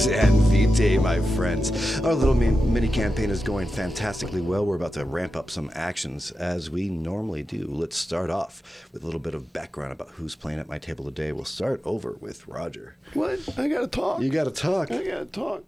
Vampires and Vitae, my friends. Our little mini campaign is going fantastically well. We're about to ramp up some actions as we normally do. Let's start off with a little bit of background about who's playing at my table today. We'll start over with Roger. What? I gotta talk. You got to talk. I gotta talk.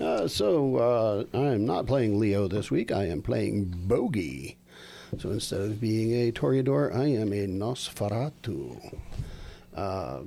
Uh, so uh, I am not playing Leo this week. I am playing Bogey. So instead of being a Toreador, I am a Nosferatu. Uh,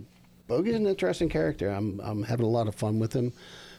Bogey's an interesting character. I'm I'm having a lot of fun with him.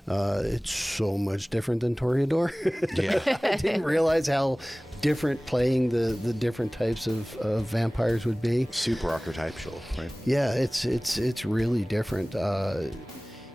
Uh, it's so much different than Toreador. Yeah. I didn't realize how different playing the, the different types of, of vampires would be. Super archetypal, right? Yeah, it's it's it's really different. Uh,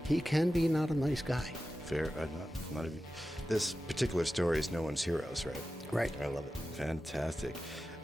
he can be not a nice guy. Fair. Uh, not, not even, this particular story is no one's heroes, right? Right. I love it. Fantastic.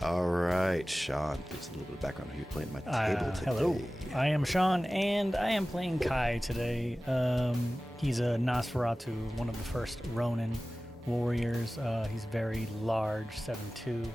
All right, Sean, give us a little bit of background on who you're playing at my table Uh, today. hello, I am Sean, and I am playing Kai today. Um, he's a Nosferatu, one of the first Ronin warriors. Uh, he's very large, 7'2",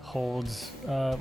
holds, uh,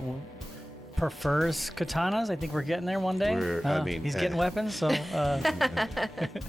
prefers katanas. I think we're getting there one day. We're- I Uh, mean, he's eh. getting weapons, so uh,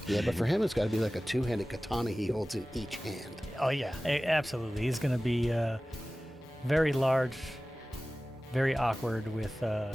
Yeah, but for him, it's got to be like a two-handed katana he holds in each hand. oh yeah, absolutely. He's going to be uh, very large, very awkward with uh,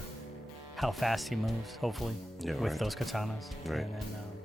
how fast he moves. Hopefully, Yeah, with right. those katanas. Right. And then, um,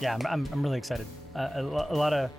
yeah, I'm, I'm, I'm really excited. Uh, a, a lot of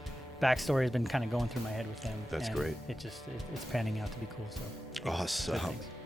backstory has been kind of going through my head with him. That's and great. It just it, it's panning out to be cool. So Awesome.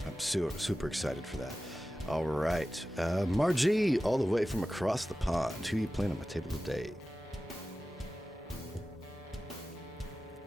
I'm super, super excited for that. All right. Uh, Margie, all the way from across the pond. Who you playing on my table today?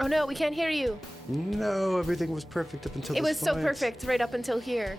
Oh no, we can't hear you. No, everything was perfect up until It this was so perfect right up until here.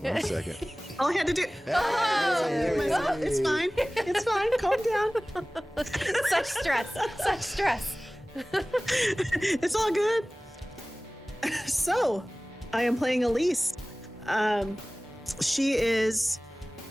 One second. All I had to do. Oh, it's fine. It's fine. Calm down. Such stress. Such stress. It's all good. So, I am playing Elise. Um, she is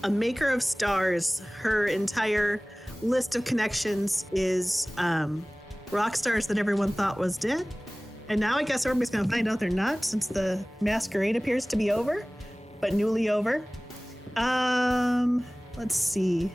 a maker of stars. Her entire list of connections is um, rock stars that everyone thought was dead. And now I guess everybody's going to find out they're not since the masquerade appears to be over, but newly over. Um, let's see.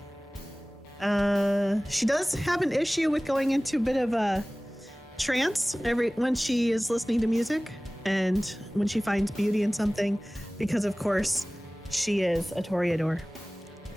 Uh, she does have an issue with going into a bit of a trance every when she is listening to music and when she finds beauty in something, because of course she is a Toreador.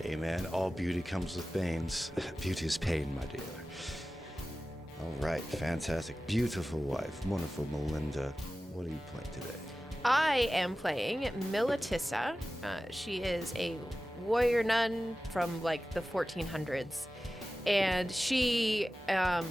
Amen. All beauty comes with pains. Beauty is pain, my dear. All right. Fantastic. Beautiful wife. Wonderful Melinda. What are you playing today? I am playing Militissa. Uh, she is a warrior nun from like the 1400s, and she um,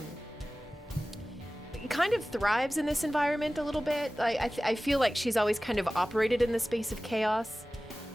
kind of thrives in this environment a little bit. I, I, th- I feel like she's always kind of operated in the space of chaos.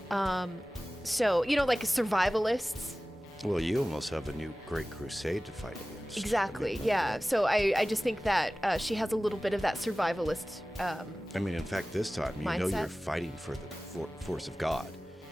Um, so you know, like survivalists. Well, you almost have a new great crusade to fight against. Exactly. Yeah. So I, I just think that uh, she has a little bit of that survivalist. Um, I mean, in fact, this time you know you're fighting for the for- force of God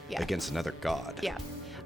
Yeah. against another God. Yeah.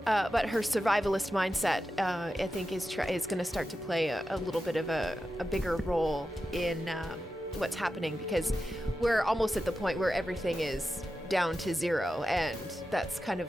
Uh, but her survivalist mindset, uh, I think, is try- is going to start to play a, a little bit of a, a bigger role in um, what's happening because we're almost at the point where everything is down to zero, and that's kind of,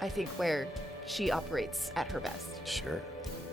I think, where she operates at her best. Sure.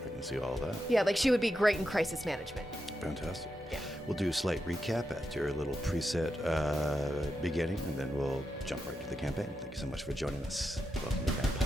I can see all that. Yeah, like she would be great in crisis management. Fantastic. Yeah. We'll do a slight recap at your little preset uh, beginning, and then we'll jump right to the campaign. Thank you so much for joining us. Welcome to Vampire.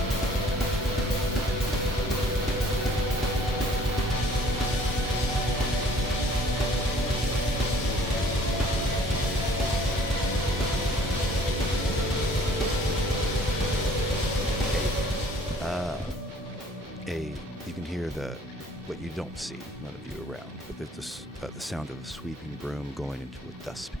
See, none of you around, but there's this, uh, the sound of a sweeping broom going into a dustpan.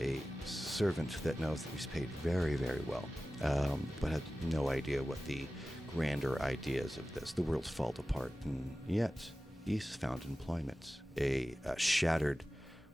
A servant that knows that he's paid very, very well, um, but had no idea what the grander ideas of this. The world's falls apart, and yet he's found employment. A uh, shattered,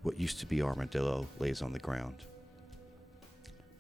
what used to be armadillo, lays on the ground,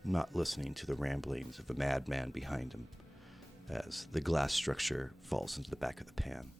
not listening to the ramblings of a madman behind him as the glass structure falls into the back of the pan.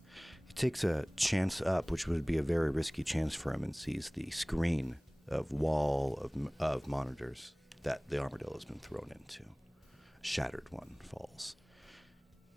He takes a chance up, which would be a very risky chance for him, and sees the screen of wall of, of monitors that the armadillo has been thrown into. A shattered one falls.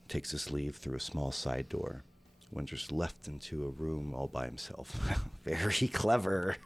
Takes his leave through a small side door. Winter's left into a room all by himself. Very clever.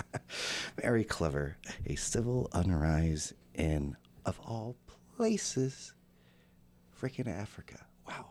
Very clever. A civil unrise in, of all places, freaking Africa. Wow.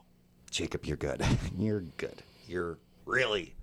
Jacob, you're good. you're good. You're really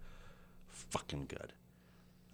fucking good.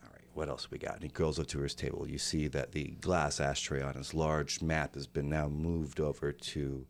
All right, what else we got? And he goes up to his table. You see that the glass ashtray on his large map has been now moved over to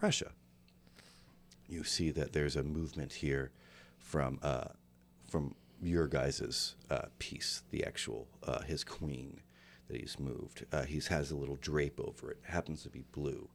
Russia. You see that there's a movement here from uh, from your guys' uh, piece, the actual uh, his queen that he's moved. Uh, he has a little drape over it. Happens to be blue.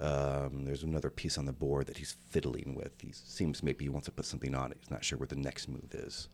Um, there's another piece on the board that he's fiddling with. He seems maybe he wants to put something on it. He's not sure where the next move is.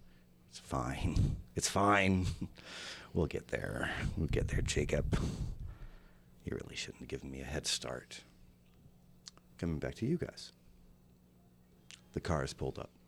It's fine. It's fine. we'll get there. We'll get there, Jacob. You really shouldn't have given me a head start. Coming back to you guys. The car is pulled up.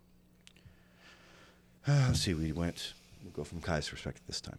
Uh, see, we went. We'll go from Kai's perspective this time.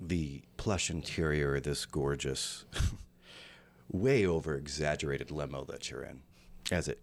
The plush interior this gorgeous, way over exaggerated limo that you're in, as it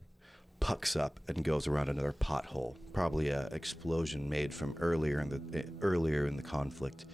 pucks up and goes around another pothole, probably a explosion made from earlier in the eh, earlier in the conflict.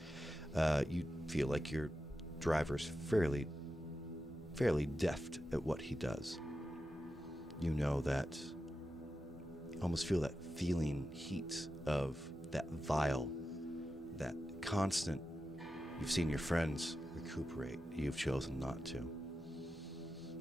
Uh, you feel like your driver's fairly fairly deft at what he does. You know that almost feel that feeling heat of that vial, that constant. You've seen your friends recuperate. You've chosen not to.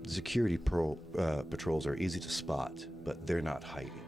Security pro, uh, patrols are easy to spot, but they're not hiding.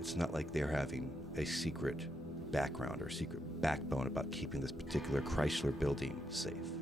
It's not like they're having a secret background or secret backbone about keeping this particular Chrysler building safe.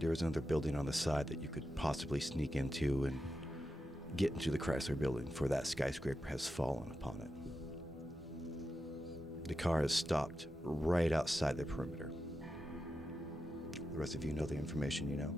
There is another building on the side that you could possibly sneak into and get into the Chrysler building, for that skyscraper has fallen upon it. The car is stopped right outside the perimeter. The rest of you know the information you know.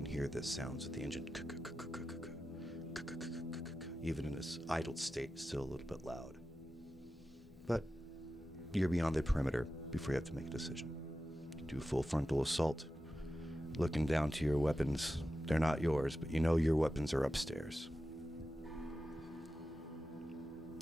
You can hear the sounds of the engine, even in its idled state, still a little bit loud. But you're beyond the perimeter before you have to make a decision. You do a full frontal assault, looking down to your weapons. They're not yours, but you know your weapons are upstairs.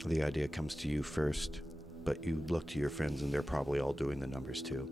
The idea comes to you first, but you look to your friends and they're probably all doing the numbers too.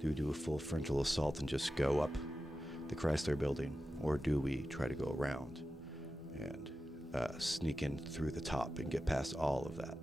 Do we do a full frontal assault and just go up the Chrysler building, or do we try to go around and uh, sneak in through the top and get past all of that?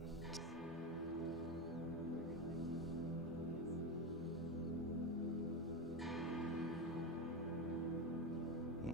Hmm.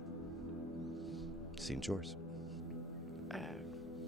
Seems yours.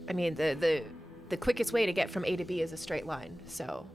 I mean, the the the quickest way to get from A to B is a straight line. So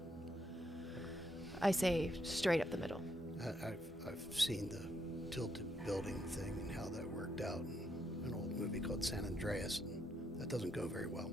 I say straight up the middle. I've, I've seen the tilted building thing and how that worked out in an old movie called San Andreas. And that doesn't go very well.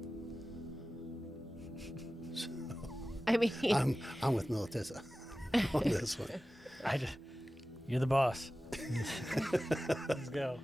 so I mean, I'm, I'm with Militissa on this one. I just, you're the boss. Let's go.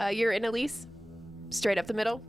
uh, you're in Elise, straight up the middle.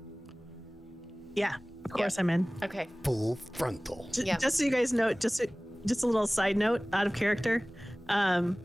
Yeah, of course I'm in. Okay. Full frontal. J- Yeah. Just so you guys know, just a, just a little side note, out of character. Um,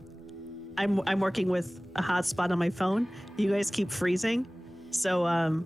I'm I'm working with a hotspot on my phone. You guys keep freezing, so um,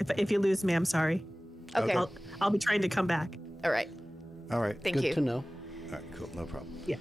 if if you lose me, I'm sorry. Okay. I'll I'll be trying to come back. All right. All right. Thank Good you. to know. All right, cool. No problem. Yeah.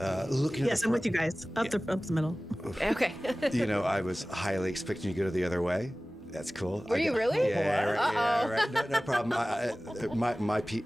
Uh, looking Yes, at the I'm fro- with you guys. Up the up the middle. Okay. you know, I was highly expecting you to go the other way. That's cool. Were I you really? Yeah, right, yeah, Uh-oh. right. No, no problem. I, I, my my pe-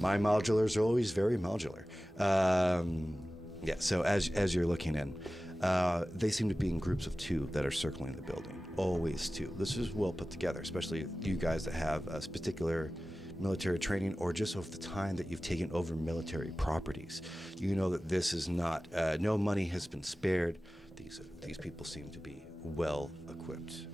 my modulars are always very modular. Um, yeah. So as as you're looking in, uh, they seem to be in groups of two that are circling the building. Always two. This is well put together, especially you guys that have a particular military training or just over the time that you've taken over military properties. You know that this is not. Uh, no money has been spared. These these people seem to be well equipped.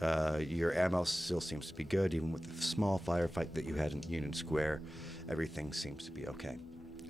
Uh, your ammo still seems to be good, even with the small firefight that you had in Union Square. Everything seems to be okay.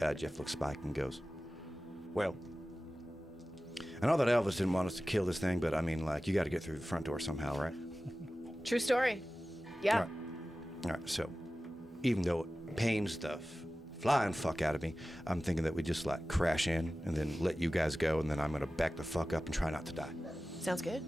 Uh, Jeff looks back and goes, "Well, I know that Elvis didn't want us to kill this thing, but I mean, like, you got to get through the front door somehow, right?" True story. Yeah. All right. All right. So, even though it pains the f- flying fuck out of me, I'm thinking that we just like crash in and then let you guys go, and then I'm gonna back the fuck up and try not to die. Sounds good.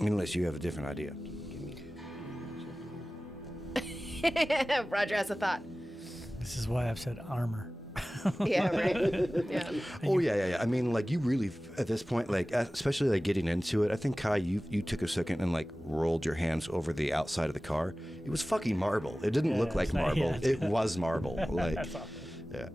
Unless you have a different idea. Roger has a thought. This is why I've said armor. Yeah, right. Yeah. Oh yeah, yeah, yeah. I mean, like you really at this point, like uh, especially like getting into it. I think Kai, you you took a second and like rolled your hands over the outside of the car. It was fucking marble. It didn't Yeah, look like not- marble. yeah. It was marble. Like, That's awesome. yeah.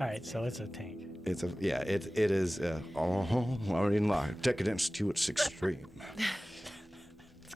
All right, so it's a tank. It's a yeah. It it is. Uh, oh, I mean, like decadence to its extreme.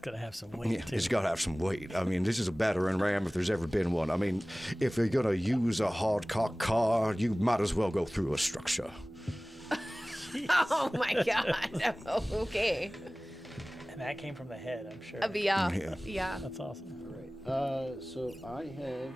It's gonna have some weight Yeah, too. it's got to have some weight. I mean, this is a battering ram if there's ever been one. I mean, if you're gonna use a hardcock car, you might as well go through a structure. Oh my god. Oh, okay. and that came from the head, I'm sure. Uh, yeah. Yeah. Yeah. That's awesome. Uh, so I have,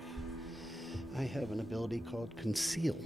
I have an ability called conceal.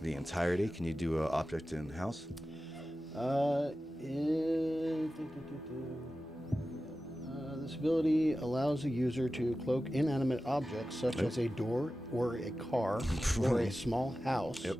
The entirety. Can you do an object in house? Uh, is, uh, this ability allows the user to cloak inanimate objects such as a door or a car or a small house. Yep.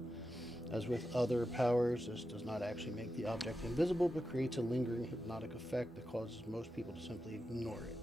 As with other powers, this does not actually make the object invisible, but creates a lingering hypnotic effect that causes most people to simply ignore it.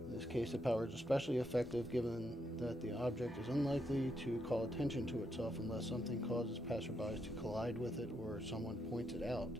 In this case, the power is especially effective given that the object is unlikely to call attention to itself unless something causes passerbys to collide with it or someone points it out.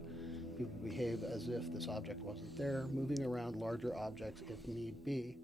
People behave as if this object wasn't there, moving around larger objects if need be.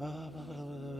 Uh,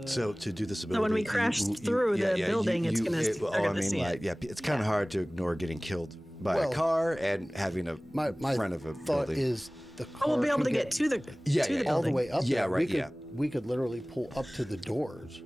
So to do this ability, when we you- crash you- through the building, it's gonna- it- they're oh, I mean, see like, it. yeah, it's kind of Yeah. hard to ignore getting killed by Well, a car and having a my my front of a thought building. is the car Oh, we'll be able to get to the Yeah, to yeah, the all the way up. Yeah, there. right, We could, yeah. we could literally pull up to the doors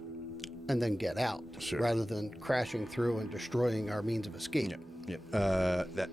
and then get out, Sure. rather than crashing through and destroying our means of escape. Yeah, yeah. Uh, that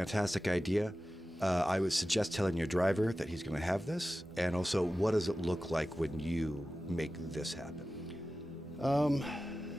fantastic idea. Uh, I would suggest telling your driver that he's going to have this, and also, what does it look like when you make this happen?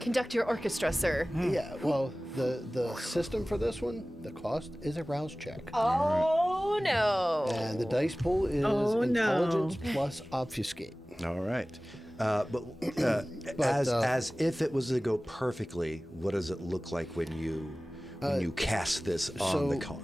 Conduct your orchestra, sir. Hmm. Yeah, well, the the system for this one, the cost is a rouse check, Oh no. and the dice pool is Oh, no. intelligence plus obfuscate. All right. Uh, but uh, as uh, as if it was to go perfectly, what does it look like when you when you cast this on the so- car?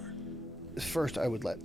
First, I would let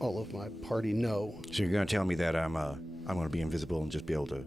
all of my party know. So you're going to tell me that I'm uh, I'm going to be invisible and just be able to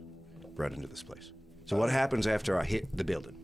run into this place. So what happens after I hit the building?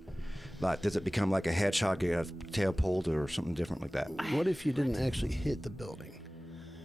Like, does it become like a hedgehog, get a tail pulled, or something different like that? What if you didn't actually hit the building?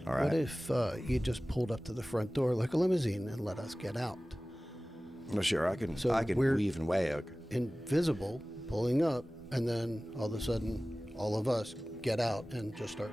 All What if uh, you just pulled up to the front door like a limousine and let us get out? Well, sure, I can So I can we're- weave and wag. Invisible, pulling up, and then all of a sudden, all of us get out and just start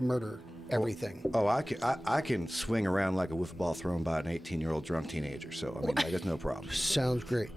murder everything. Oh, oh, I can I, I can swing around like a wiffle ball thrown by an 18 year old drunk teenager. So I mean, like, it's no problem. Sounds great.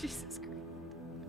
Jesus Christ.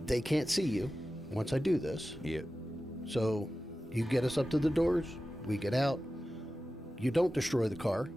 They can't see you once I do this. Yeah. So you get us up to the doors, we get out, you don't destroy the car,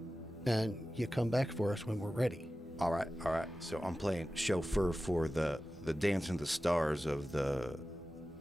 and you come back for us when we're ready. All right, all right. So I'm playing chauffeur for the the dance in the stars of the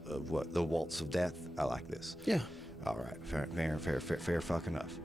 of what the waltz of death. I like this. Yeah. All right, fair, fair, fair, fair, fair fuck enough.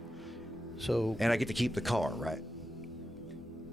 So And I get to keep the car, right?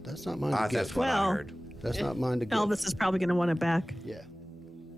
that's not mine to Ah, that's what I heard. That's not mine to give. Elvis is probably going to want it back. Yeah.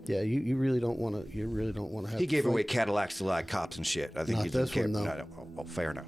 Yeah, you, you really don't want to. You really don't want to have. He to gave fight. away Cadillacs to like cops and shit. I think Not he didn't this care. one, though. No, no, oh, oh, fair enough.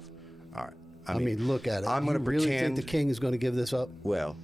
All right. I mean, look at it. I'm going to You really pretend. think the king is going to give this up? well,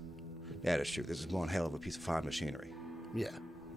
that is true. This is one hell of a piece of fine machinery. Yeah.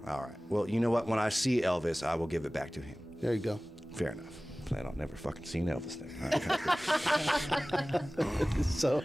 All right. Well, you know what? When I see Elvis, I will give it back to him. There you go. Fair enough. Plan on never fucking seeing Elvis then. So,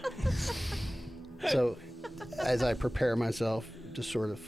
so as I prepare myself, just sort of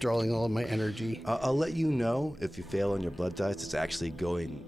drawing all of my energy. I'll, I'll let you know if you fail on your blood dice. It's actually going.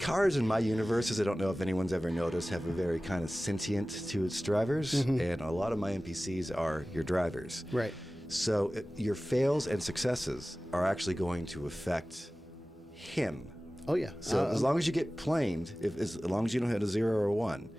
Cars in my universe, as I don't know if anyone's ever noticed, have a very kind of sentient to its drivers, mm-hmm. and a lot of my NPCs are your drivers. Right. So it, your fails and successes are actually going to affect him. Oh yeah. So Uh, as long as you get planed, if as long as you don't hit a zero or a one,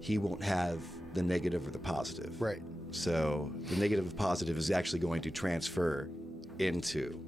he won't have the negative or the positive. Right. So the negative and positive is actually going to transfer into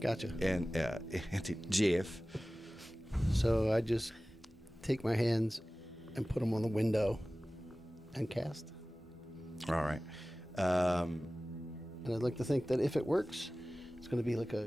gotcha. and uh, into Jeff. So I just take my hands and put them on the window and cast. All right. Um, And I'd like to think that if it works, it's going to be like a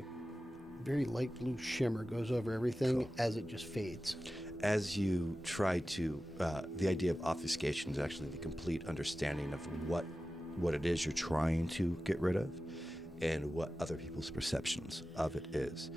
very light blue shimmer goes over everything as it just fades. as you try to, uh, the idea of obfuscation is actually the complete understanding of what what it is you're trying to get rid of, and what other people's perceptions of it is.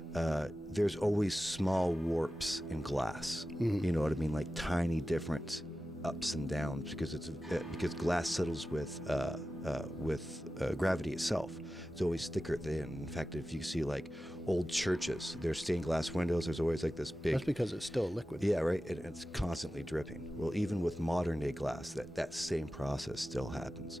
Uh, there's always small warps in glass. You know what I mean, like tiny different ups and downs because it's uh, because glass settles with uh, uh, with uh, gravity itself. It's always thicker than. In fact, if you see like old churches, there's stained glass windows. There's always like this big That's because it's still liquid. yeah, right. And it's constantly dripping. Well, even with modern day glass, that, that same process still happens.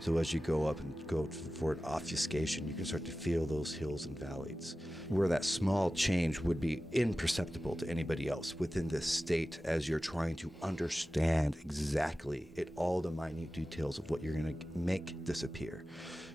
So as you go up and go for an obfuscation, you can start to feel those hills and valleys. Where that small change would be imperceptible to anybody else within this state as you're trying to understand exactly it, all the minute details of what you're going to make disappear.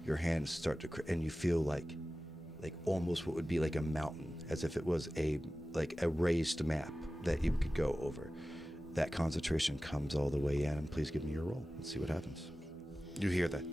Your hands start to, cr- and you feel like like almost what would be like a mountain, as if it was a like a raised map that you could go over. That concentration comes all the way in, and please give me your roll. Let's see what happens. You hear that?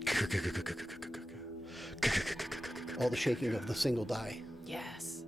All the shaking of the single die. Yes.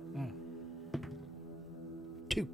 Two.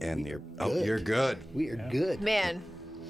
And you're oh, Good. you're good. We are good. Man.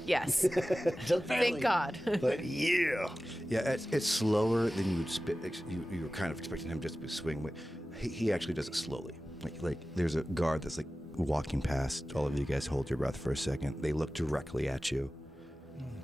Yes. Thank God. But yeah. Yeah, it's, it's slower than you would spit. ex- You, you were kind of expecting him just to swing. wi- He, he actually does it slowly. Like like there's a guard that's like walking past. All of you guys hold your breath for a second. They look directly at you.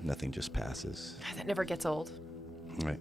Nothing just passes. that never gets old. Right.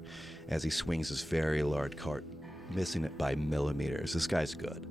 As he swings his very large cart, missing it by millimeters. This guy's good.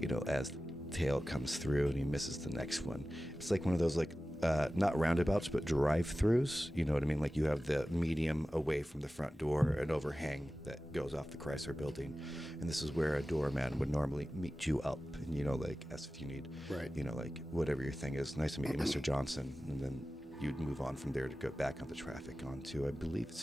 You know, as the tail comes through and he misses the next one. It's like one of those like uh, not roundabouts but drive-throughs. You know what I mean? Like you have the medium away from the front door, an overhang that goes off the Chrysler building, and this is where a doorman would normally meet you up. And you know, like ask if you need, Right. You know, like whatever your thing is. Nice to meet you, Mr. Johnson, and then you'd move on from there to go back on the traffic onto, I believe it's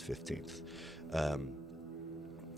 15th. Um,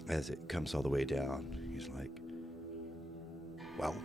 as it comes all the way down, he's like, well,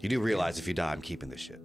you do realize if you die, I'm keeping this shit.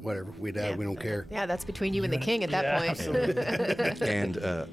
Whatever. We die. We don't care. Yeah, that's between you and the king at that Yeah, point. and uh,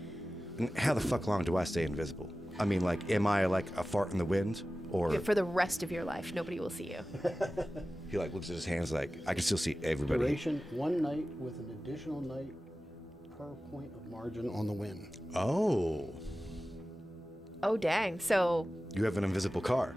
n- how the fuck long do I stay invisible? I mean, like, am I like a fart in the wind? Or For the rest of your life, nobody will see you. he like looks at his hands like, I can still see everybody. Duration one night with an additional night per point of margin on the win. Oh, Oh, dang. So you have an invisible car.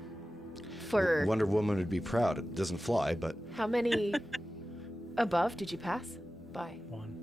For Wonder Woman would be proud. It doesn't fly, but how many above did you pass? By One.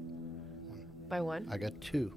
by one. I got two.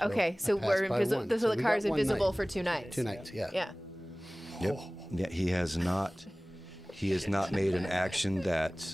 Okay, so we're invisible. one. So, So the we car is invisible night. for two nights. Two nights. Yeah. Yeah. Yep. Yeah, he has not. He has not made an action that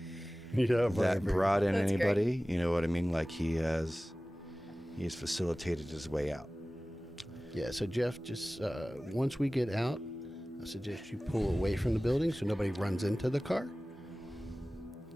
Yeah. that brought in That's great. anybody. You know what I mean? Like he has. He has facilitated his way out. Yeah. So Jeff, just uh, once we get out, I suggest you pull away from the building so nobody runs into the car,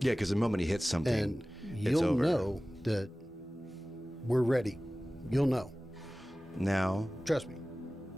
Yeah, because the moment he hits something, and it's you'll over. know that we're ready. You'll know. Now, Trust me.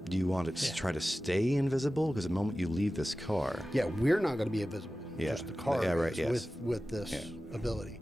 do you want to Yeah. try to stay invisible? Because the moment you leave this car, Yeah, we're not going to be invisible. Yeah. Just the car Yeah, right, yes. with with this Yeah. ability.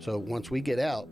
So once we get out,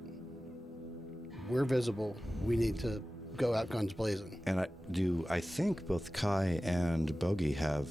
we're visible. We need to go out guns blazing. and I do. I think both Kai and Bogey have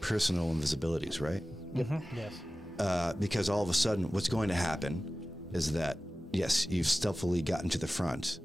personal invisibilities, right? Yes. uh, because all of a sudden, what's going to happen is that yes, you've stealthily gotten to the front,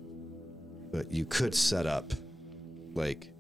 but you could set up like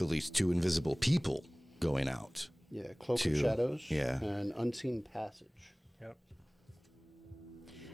at least two invisible people going out. Yeah, cloak To- of shadows. yeah. and unseen passage. Yep.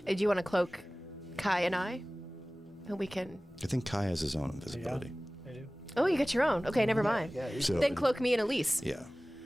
Uh, Do you want to cloak Kai and I? And we can. I think Kai has his own invisibility. I do. Oh, you got your own. Okay, never mind. Yeah. you- So Then cloak me and Elise. yeah,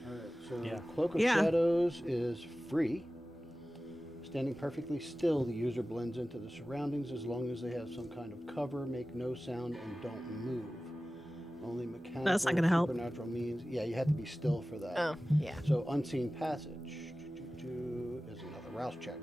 All right. So Yeah. cloak of Yeah. shadows is free. Standing perfectly still, the user blends into the surroundings as long as they have some kind of cover, make no sound, and don't move. Only mechanical, That's not gonna help. supernatural means. Yeah, you have to be still for that. Oh, yeah. So unseen passage is another rouse check.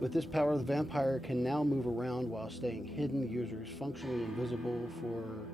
With this power, the vampire can now move around while staying hidden. The user is functionally invisible for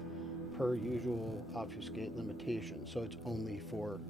per usual obfuscate limitation. So it's only for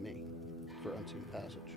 me for unseen passage.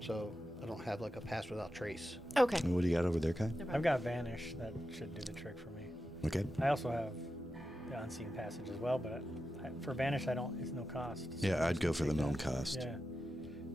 So I don't have like a pass without trace. Okay. And what do you got over there, Kai? I've got Vanish. That should do the trick for me. Okay. I also have the Unseen Passage as well, but I, for Vanish, I don't. It's no cost. so Yeah, I'm I'd go for the take known that. cost. Yeah,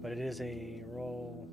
but it is a roll.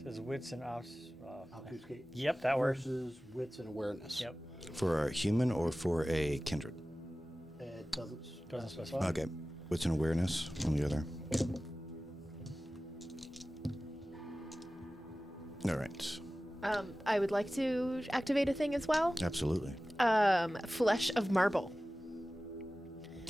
It says wits and outs. Uh, Obfuscate yep, that works. versus wits and awareness. Yep, For a human or for a kindred? It doesn't. Doesn't specify. specify. Okay. Wits and awareness on the other? All right. Um, I would like to activate a thing as well. Absolutely. Um, Flesh of Marble.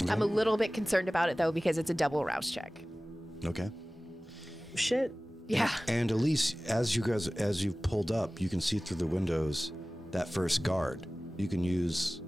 I'm a little bit concerned about it though because it's a double rouse check. Okay. Shit. Yeah. And Elise, as you guys, as you've pulled up, you can see through the windows that first guard. You can use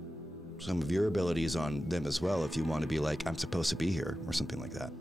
some of your abilities on them as well if you want to be like, I'm supposed to be here, or something like that.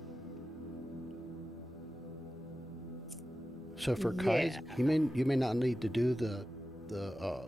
So for Kai, Yeah. you may you may not need to do the the uh,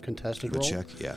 contested The roll check, yeah.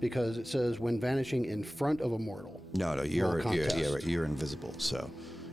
because it says when vanishing in front of a mortal. No, no, you're you're, contest. you're, you're invisible. So,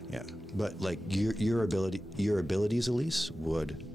yeah. But like your your ability, your abilities, Elise, would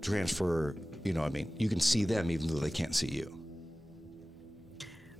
transfer. You know, I mean, you can see them even though they can't see you.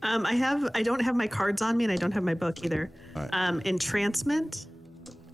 Um, I have. I don't have my cards on me, and I don't have my book either. All right. Um, entrancement.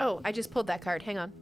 Oh, I just pulled that card. Hang on.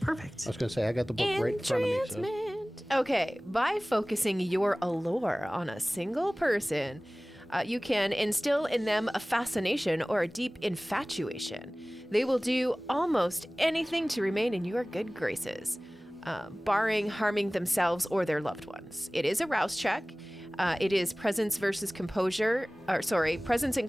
Perfect. I was gonna say I got the book right in front of me. So. Entrancement. Okay, by focusing your allure on a single person, uh, you can instill in them a fascination or a deep infatuation. They will do almost anything to remain in your good graces, uh, barring harming themselves or their loved ones. It is a rouse check. Uh, it is presence versus composure, or sorry, presence and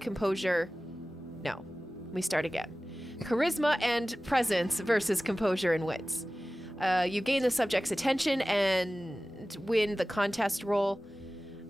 composure. No, we start again. Charisma and presence versus composure and wits. Uh, you gain the subject's attention and win the contest roll.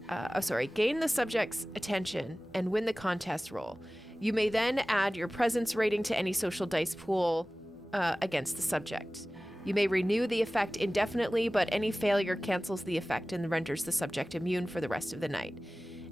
Uh, oh, sorry, gain the subject's attention and win the contest roll. You may then add your presence rating to any social dice pool uh, against the subject. You may renew the effect indefinitely, but any failure cancels the effect and renders the subject immune for the rest of the night.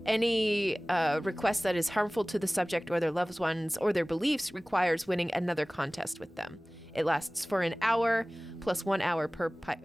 Any uh, request that is harmful to the subject or their loved ones or their beliefs requires winning another contest with them. It lasts for an hour plus one hour per pi-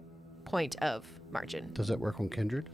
point of margin. Does that work on Kindred?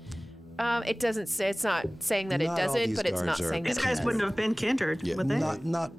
Um, it doesn't say it's not saying that Not it all doesn't, these but it's not are- saying that. These that. guys it wouldn't have been kindred, Yeah, would they? not not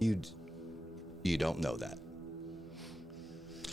you. You don't know that.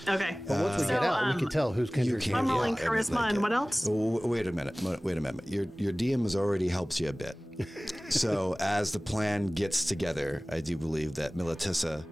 okay. But once we So, get out, we um, can tell who's Kindred. can't- I'm rolling I mean, charisma and what else? W- wait a minute. mo- Wait a minute. Your your DM has already helped you a bit. so as the plan gets together, I do believe that Militissa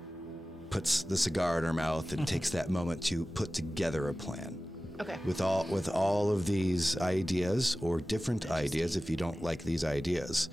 puts the cigar in her mouth and takes that moment to put together a plan. Okay. With all with all of these ideas or different ideas, if you don't like these ideas,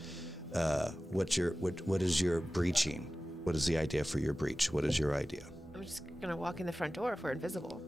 uh, what's your what what is your breaching? What is the idea for your breach? What is your idea? I'm just gonna walk in the front door if we're invisible.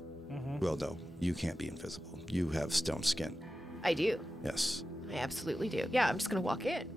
Well, no, you can't be invisible. You have stone skin. I do. Yes. I absolutely do. Yeah, I'm just gonna walk in.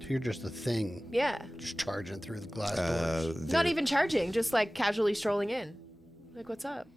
So you're just a thing, Yeah. just charging through the glass Uh, doors. Not even charging, just like casually strolling in. Like, what's up?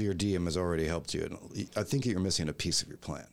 Your DM has already helped you. And I think you're missing a piece of your plan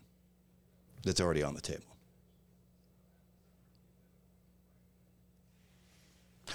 that's already on the table.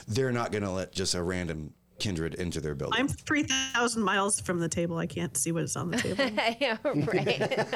They're not going to let just a random kindred into their building. I'm 3,000 miles from the table. I can't see what is on the table. yeah, right.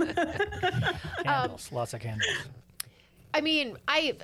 Um, candles, lots of candles. I mean, I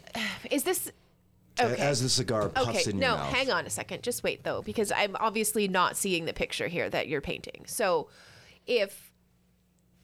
is this A- okay? As the cigar puffs Okay, in your no, mouth. hang on a second. Just wait though, because I'm obviously not seeing the picture here that you're painting. So, if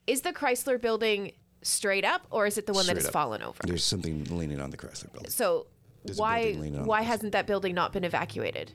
is the Chrysler building straight up, or is it the one that has up. fallen over? There's something leaning on the Chrysler building. So There's why building leaning on why hasn't that building not been evacuated?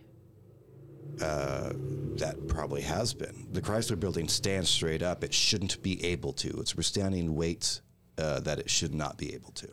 That probably has been. The Chrysler building stands straight up. It shouldn't be able to. It's withstanding weight uh, that it should not be able to.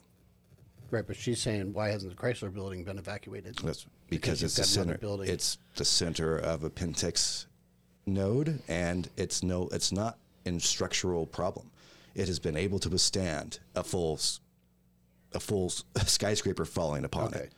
Right, but she's saying why hasn't the Chrysler building been evacuated? That's because, you've it's the center. building. It's the center of a Pentex node, and it's no, it's not in structural problem. It has been able to withstand a full, a full skyscraper falling upon Okay. it.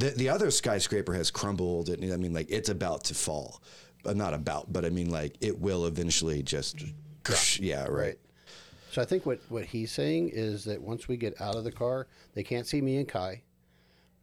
The the other skyscraper has crumbled, and I mean, like it's about to fall, but not about, but I mean, like it will eventually just, yeah, right. Right. So I think what, what he's saying is that once we get out of the car, they can't see me and Kai.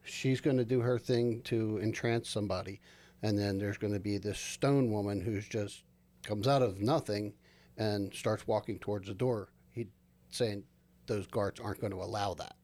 She's going to do her thing to entrance somebody, and then there's going to be this stone woman who's just comes out of nothing and starts walking towards the door. He saying those guards aren't going to allow that.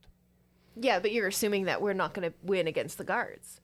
Yeah, but you're assuming that we're not going to win against the guards.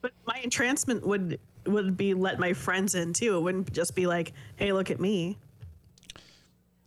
But my entrancement would would be let my friends in too. It wouldn't just be like, "Hey, look at me."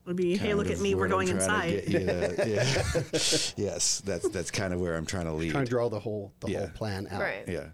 It would be, "Hey, look at me. We're going inside." to- yeah. yes, that's that's kind of where I'm trying to lead. Trying to draw the whole the Yeah. whole plan out. Right. yeah.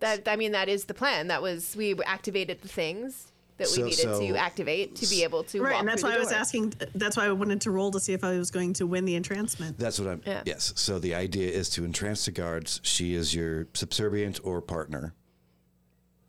That I mean, that is the plan. That was we activated the things that we So- needed so- to activate to be able to Right, walk and that's why the I was asking. That's why I wanted to roll to see if I was going to win the entrancement. That's what I'm. Yeah. Yes. So the idea is to entrance the guards. She is your subservient or partner.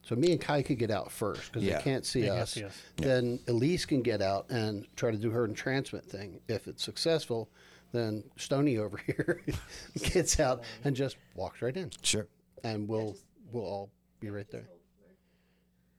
So me and Kai could get out first because Yeah. they can't see They can't us. see us. Then Elise can get out and try to do her entrancement thing. If it's successful, then Stony over here gets out and just walks right in, Sure. and we'll we'll all be right there.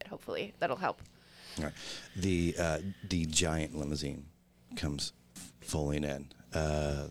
Hopefully, that'll help. All right. The uh, the giant limousine comes fulling in. Uh,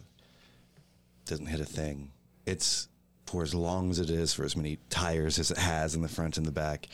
doesn't hit a thing. It's for as long as it is, for as many tires as it has in the front and the back.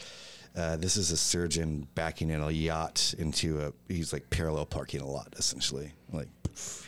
Uh, this is a surgeon backing in a yacht into a. He's like parallel parking a lot, essentially. Like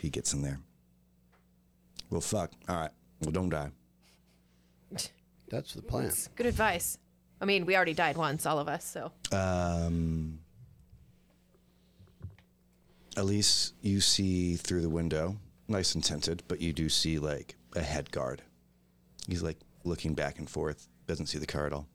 he gets in there. Well, fuck. All right. Well, don't die. That's the plan. Good advice. I mean, we already died once, all of us. So Um, at least you see through the window, nice and tinted, but you do see like a head guard. He's like looking back and forth, doesn't see the car at all.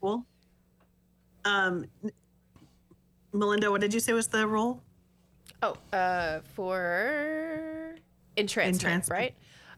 Cool. Um, Melinda, what did you say was the roll? Oh, uh, for entrancement, Entrancement. right?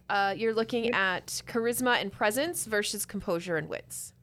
Uh, you're looking at charisma and presence versus composure and wits.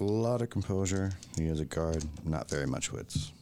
A lot of composure. He is a guard, not very much wits.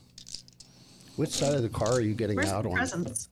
Which side of the car are you getting Where's out the on? Presence.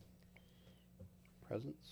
Presents.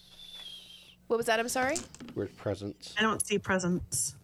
What was that? I'm sorry. Where's presence? I don't see presence.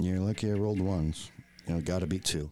You're lucky I rolled ones. You know, gotta beat two.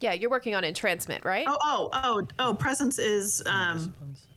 Yeah, you're working on entrancement, right? Oh, oh, oh, oh. Presence is um.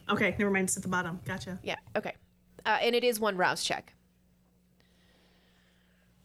Okay, never mind. It's at the bottom. Gotcha. Yeah. Okay. Uh, and it is one rouse check.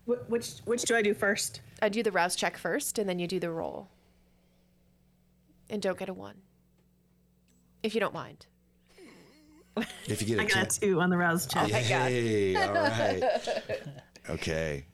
Wh- which which do I do first? I do the rouse check first, and then you do the roll. And don't get a one, if you don't mind. If you get a I got a ten- two on the rouse check. my Hey, all right. okay.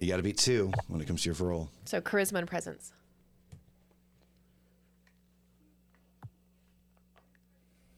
You gotta beat two when it comes to your roll. So charisma and presence.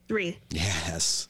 Three. Yes.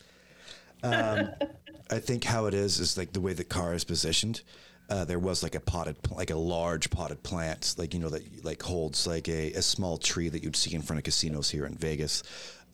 Um, I think how it is is like the way the car is positioned. Uh, there was like a potted, like a large potted plant, like you know that like holds like a, a small tree that you'd see in front of casinos here in Vegas,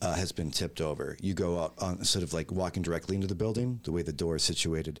uh, has been tipped over. You go out on instead of like walking directly into the building, the way the door is situated,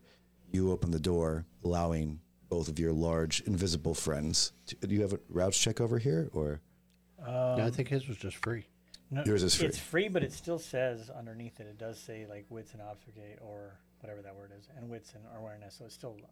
you open the door, allowing both of your large invisible friends. To, do you have a rouse check over here, or no, I think his was just free. No, Yours is free. It's free, but it still says underneath it. It does say like wits and obfuscate or whatever that word is, and wits and awareness. So it's still I would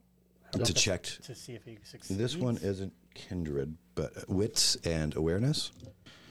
to check? to see if he succeeds. This one isn't kindred, but uh, wits and awareness.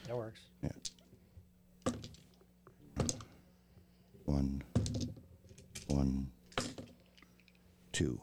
that works. Yeah. One, one, two.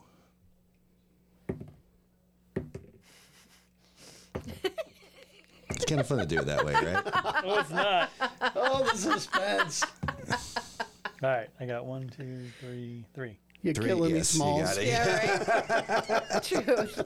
it's kind of fun to do it that way, right? Oh, it's not. Oh, the suspense! All right, I got one, two, three, three. You're Three, killing me, yes, you Smalls. got it. Yeah, right. True.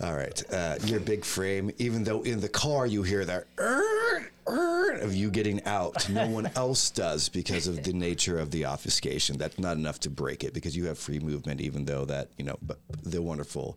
All right, uh, your big frame. Even though in the car you hear that "Er, er," of you getting out, no one else does because of the nature of the obfuscation. That's not enough to break it because you have free movement. Even though that you know, but the wonderful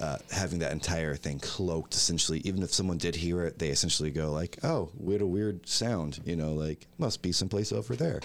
uh, having that entire thing cloaked. Essentially, even if someone did hear it, they essentially go like, "Oh, what a weird sound," you know, like must be someplace over there.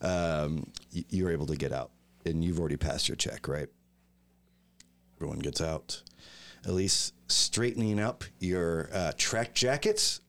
Um, you're able to get out, and you've already passed your check, right? Everyone gets out. Elise straightening up your uh, track jackets,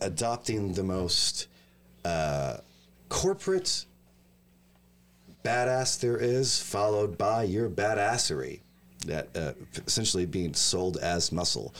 adopting the most uh, corporate badass there is, followed by your badassery. that uh, essentially being sold as muscle.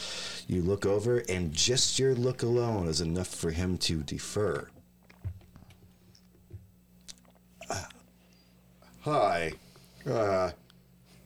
You look over, and just your look alone is enough for him to defer. Hi. Uh,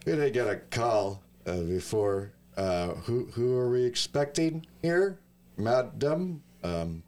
we didn't get a call uh, before. Uh, who who are we expecting here, madam? Um,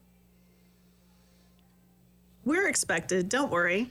We're expected. Don't worry.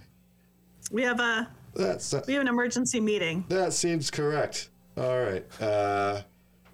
We have a that's we have an emergency meeting. that seems correct. All right. Uh,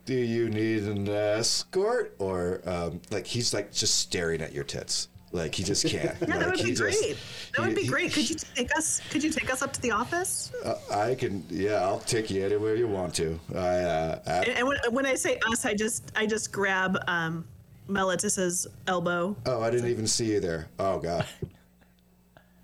do you need an escort or um, like he's like just staring at your tits? Like he just can't. Yeah, that would be just- great. That would he- be great. Could you take us? Could you take us up to the office? Uh, I can. Yeah, I'll take you anywhere you want to. I. Uh, I And, and when, when I say us, I just I just grab um, Meletus's elbow. oh, I didn't even see you there. Oh God.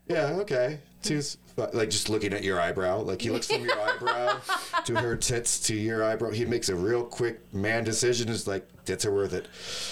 Yeah. Okay. Two's like just looking at your eyebrow. Like he looks from your eyebrow to her tits to your eyebrow. He makes a real quick man decision. Is like tits are worth it.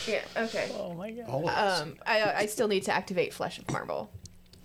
Yeah. Okay. Oh my god. All. Um, I, I still need to activate Flesh of Marble.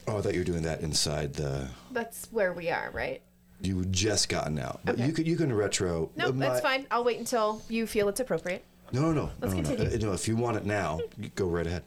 Oh, I thought you were doing that inside the. That's where we are, right? You just gotten out, but Okay. you could you can retro. No, uh, that's fine. I'll wait until you feel it's appropriate. No, no, no, Let's no, no, continue. Uh, no. If you want it now, go right ahead.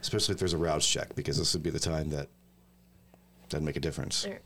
Especially if there's a rouse check, because this would be the time that doesn't make a difference. There.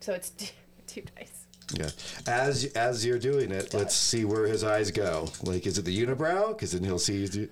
So it's two, two dice. Yeah. As as you're doing it, let's see where his eyes go. Like, is it the unibrow? Because then he'll see you. Do-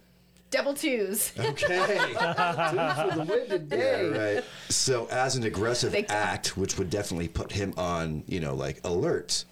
Double twos. okay. For the win Yeah, today. right. So as an aggressive Big time. act, which would definitely put him on, you know, like alert.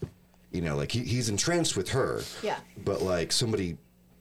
You know, like he, he's entranced with her. Yeah. But like somebody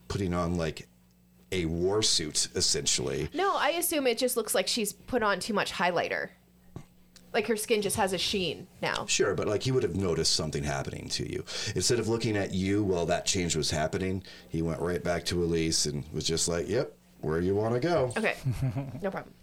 putting on like a war suit, essentially. No, I assume it just looks like she's put on too much highlighter. Like her skin just has a sheen now. Sure, but like he would have noticed something happening to you. Instead of looking at you while that change was happening, he went right back to Elise and was just like, "Yep, where you want to go." Okay, no problem.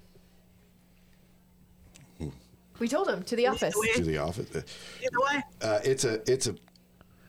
We told him to the office. To the office. Uh, Either way, Uh, it's a, it's a.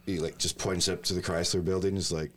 He like just points up to the Chrysler building. Is like,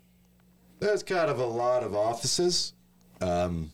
there's kind of a lot of offices. Um,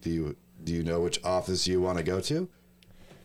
do you do you know which office you want to go to?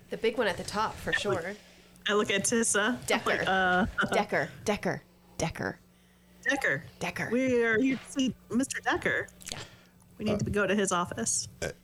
The big one at the top for sure. I look at Tissa. Decker. Like, uh, Decker. Decker. Decker. Decker. Decker. We are here to see Mr. Decker. Yeah. We need to go to his office. That,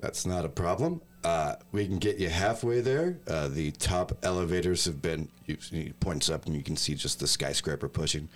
that's not a problem. Uh, we can get you halfway there. Uh, the top elevators have been. You, he points up, and you can see just the skyscraper pushing.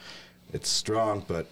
It's strong, but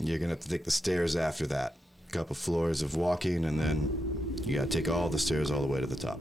you're gonna have to take the stairs after that. A couple floors of walking, and then you gotta take all the stairs all the way to the top.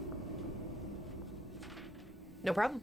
No problem.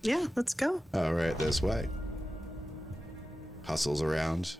Yeah, let's go. All right, this way. Hustles around.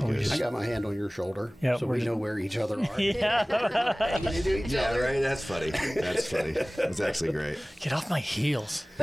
Oh, Yes. I got my hand on your shoulder, Yeah, so we're just- know where each other are. Yeah. Hanging into each Yeah, other. right. That's funny. That's funny. It's actually great. Get off my heels.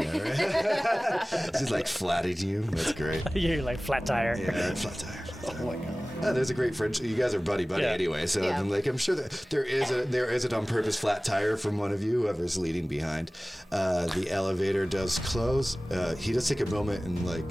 She's like flatting you. That's great. You're like flat tire. Yeah, flat tire. Flat tire. Oh my god. Uh, there's a great friendship. You guys are buddy buddy Yeah. anyway, so Yeah. I'm like I'm sure that there is a there is an on purpose flat tire from one of you, whoever's leading behind. Uh, the elevator does close. Uh, he does take a moment and like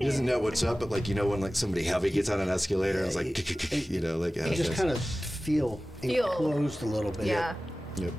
he doesn't know what's up, but like you know when like somebody heavy gets on an escalator, it's like you know like You just kind of feel, Feel- enclosed a little bit. Yeah. Yep.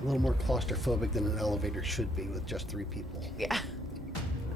A little more claustrophobic than an elevator should be with just three people. Yeah.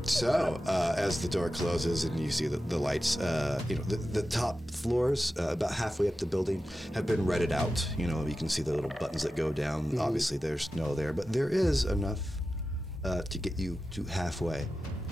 So, uh, as the door closes and you see the, the lights, uh, you know, the, the top floors, uh, about halfway up the building, have been redded out. You know, you can see the little buttons that go down. Obviously, there's no there, but there is enough uh, to get you to halfway.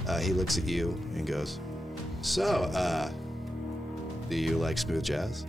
Uh, he looks at you and goes, So, uh, do you like smooth jazz?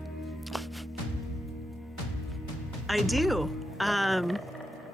I do. Um,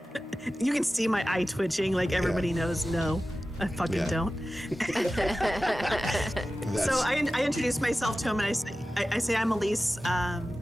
you can see my eye twitching. Like everybody knows, no, I fucking Yeah. don't. So I, I introduce myself to him and I say, I, I say I'm Elise. Um,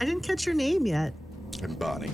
I didn't catch your name yet, and Bonnie.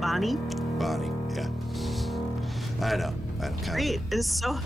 Bonnie. Bonnie, yeah. I know. I kind Great. It is so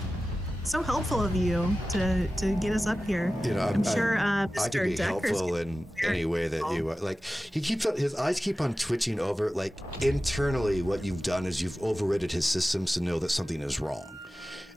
so helpful of you to to get us up here. You know, I'm, sure uh, I could be Decker's helpful in any way that helpful. you like. He keeps on, his eyes keep on twitching over. Like internally, what you've done is you've overridden his systems to know that something is wrong,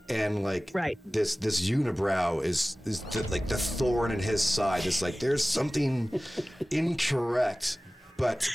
and like Right. this this unibrow is is the, like the thorn in his side. It's like there's something incorrect but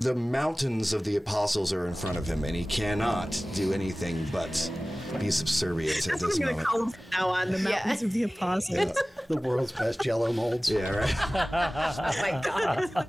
the mountains of the apostles are in front of him, and he cannot do anything but be subservient at That's what this I'm moment. call them now on. The Yeah. mountains of the apostles. The world's best jello molds. Yeah, right. Oh my god.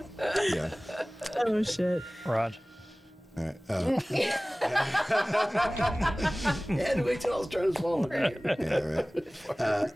Yeah. Oh shit. Raj. All right. Uh, And wait till I was trying to swallow it. yeah, right. Uh,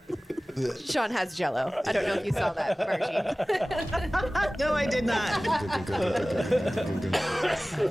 Sean has jello. I don't know if you saw that, Margie. No, I did not. I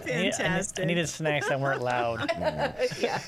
need- Fantastic. I, needed snacks that weren't loud. yeah.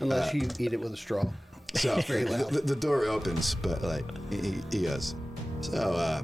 Unless you eat it with a straw. So Very loud. the, the door opens, but like he, he goes. So, uh,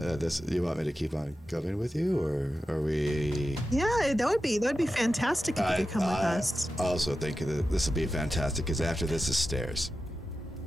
uh, this you want me to keep on going with you, or are we? Yeah, that would be that would be fantastic if you could come with I us. also think that this will be fantastic because after this is stairs.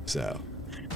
So,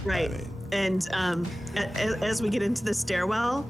Right. mean- And um, a, a- as we get into the stairwell,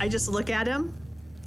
I just look at him,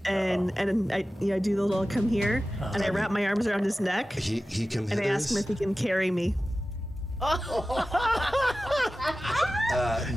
and and I you know, I do the little come here, and I wrap my arms around his neck, he he comes. and I ask him if he can carry me.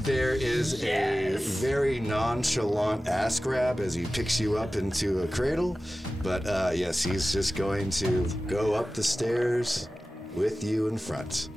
There is a very nonchalant ass grab as he picks you up into a cradle, but uh, yes, he's just going to go up the stairs with you in front.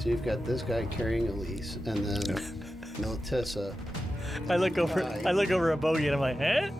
So you've got this guy carrying Elise, and then Militissa. I look over. I look over at Bogey and I'm like, eh?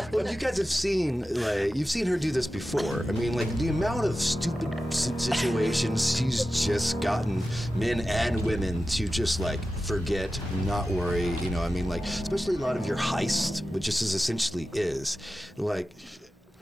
Well, you guys have seen like you've seen her do this before. I mean, like the amount of stupid situations she's just gotten men and women to just like forget, not worry. You know, I mean, like especially a lot of your heist, which this is essentially is, like.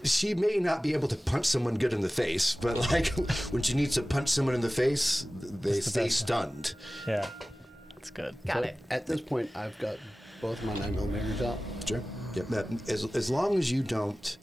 She may not be able to punch someone good in the face, but like when she needs to punch someone in the face, they the stay best. stunned. Yeah, it's good. Got it. At this point, I've got both my 9 millimeters out. Sure. Yep. That, as, as long as you don't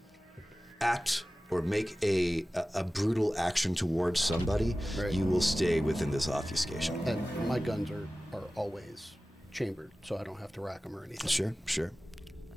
act or make a, a, a brutal action towards somebody, Right. you will stay within this obfuscation. And my guns are, are always chambered, so I don't have to rack them or anything. Sure, sure.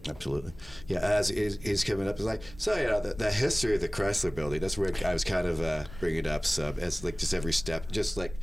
Absolutely. Yeah, as is coming up, it's like, so, you know, the, the history of the Chrysler building, that's where I was kind of uh, bringing it up. So, as like just every step, just like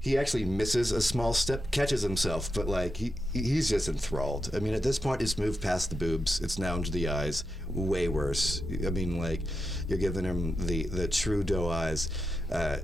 he actually misses a small step, catches himself, but like he he's just enthralled. I mean, at this point, it's moved past the boobs, it's now into the eyes. Way worse. I mean, like you're giving him the the true doe eyes. Uh,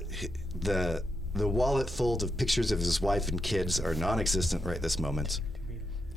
the the wallet full of pictures of his wife and kids are non-existent right this moment.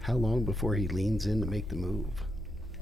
How long before he leans in to make the move?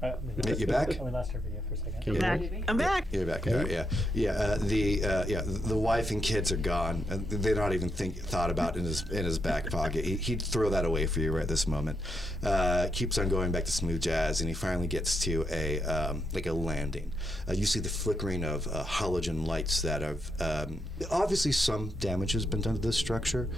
Uh, we You back? We lost our video for a second. Okay. Back. I'm back. You're back. All right, yeah, yeah. Uh, the uh, yeah, the wife and kids are gone. And they're not even think thought about in his in his back pocket. He, he'd throw that away for you right this moment. Uh, keeps on going back to smooth jazz, and he finally gets to a um, like a landing. Uh, you see the flickering of uh, halogen lights that have um, obviously some damage has been done to this structure.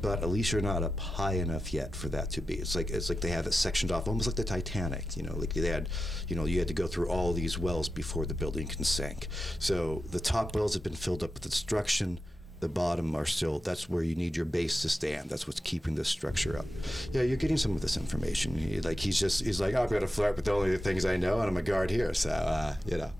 But at least you're not up high enough yet for that to be. It's like it's like they have it sectioned off, almost like the Titanic. You know, like they had, you know, you had to go through all these wells before the building can sink. So the top wells have been filled up with destruction. The bottom are still. That's where you need your base to stand. That's what's keeping this structure up. Yeah, you're getting some of this information. He, like he's just he's like, I'm gonna flirt with the only things I know, and I'm a guard here. So uh, you know,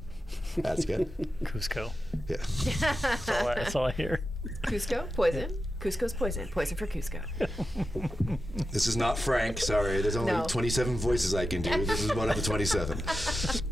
that's good. Kuzco. Yeah. That's all, I, that's all I hear. Kuzco, poison. Kuzco's poison. Poison for Kuzco. This is not Frank. Sorry, there's only No. 27 voices I can do. This is one of the 27. It's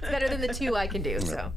better than the two I can do, so.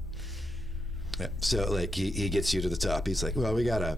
Yeah. So like he, he gets you to the top. He's like, well, we gotta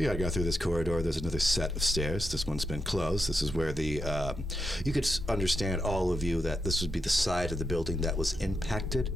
we gotta go through this corridor. There's another set of stairs. This one's been closed. This is where the um, you could understand all of you that this would be the side of the building that was impacted.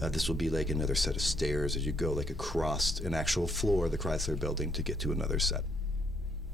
Uh, this will be like another set of stairs as you go like across an actual floor of the Chrysler building to get to another set.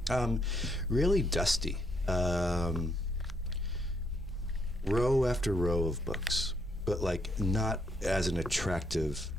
Um, really dusty. Um, row after row of books, but like not as an attractive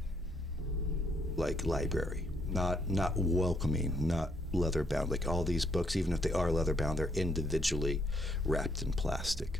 like library not not welcoming not leather bound. Like all these books even if they are leather bound they're individually wrapped in plastic.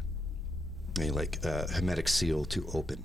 They like uh, hermetic seal to open.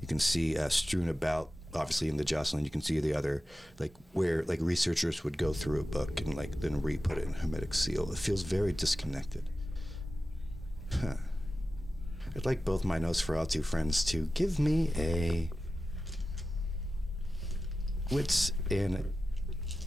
You can see uh, strewn about obviously in the jocelyn. You can see the other like where like researchers would go through a book and like then re-put it in hermetic seal. It feels very disconnected. Huh. i'd like both my nosferatu friends to give me a wits in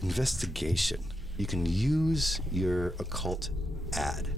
investigation. You can use your occult ad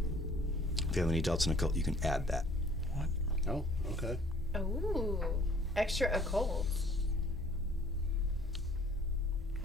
If you have any doubts in occult, you can add that. What? Oh, okay. Ooh, extra occult.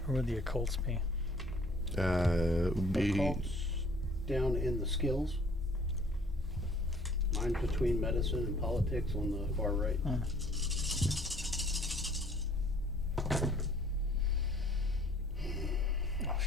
Where would the occults be? Uh, would be Occults down in the skills. Mine between medicine and politics on the far right. Oh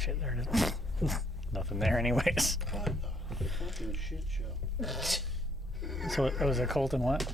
shit, there it is. Nothing there, anyways. What the fucking shit show? So it was occult and what?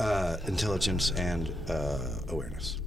uh, intelligence and uh, awareness.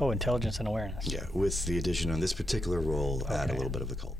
Oh, intelligence and awareness. Yeah, with the addition on this particular roll, add a Okay. little bit of the cult.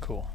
Cool.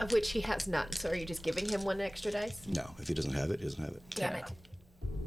Of which he has none. So are you just giving him one extra dice? No, if he doesn't have it, he doesn't have it. Damn it.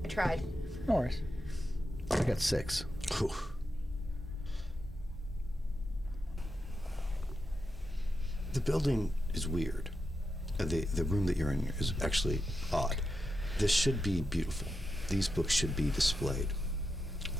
I tried. No worries. I got six. Whew. The building is weird. Uh, The the room that you're in is actually odd. This should be beautiful. These books should be displayed.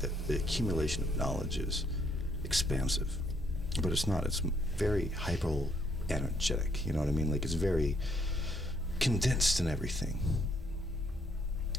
The, the accumulation of knowledge is expansive, but it's not. It's very hyper energetic. You know what I mean? Like it's very condensed in everything.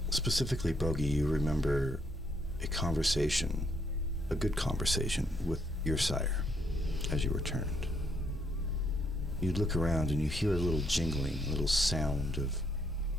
Specifically, Bogey, you remember a conversation, a good conversation with your sire as you returned. You'd look around and you hear a little jingling, a little sound of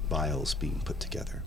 vials being put together.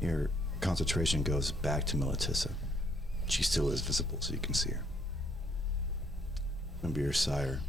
Your concentration goes back to Melitissa. She still is visible, so you can see her. Remember your sire,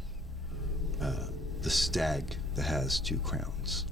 uh, the stag that has two crowns.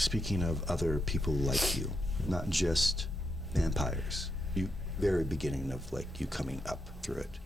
Speaking of other people like you, not just vampires, you very beginning of like you coming up through it.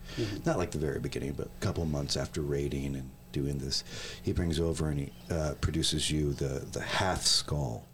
Not like the very beginning, but a couple months after raiding and doing this, he brings over and he uh, produces you the the half skull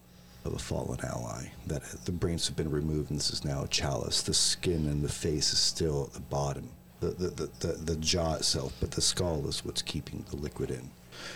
of a fallen ally. That the brains have been removed, and this is now a chalice. The skin and the face is still at the bottom. The the, the, the, the jaw itself, but the skull is what's keeping the liquid in,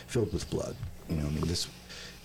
filled with blood. You know, I mean, this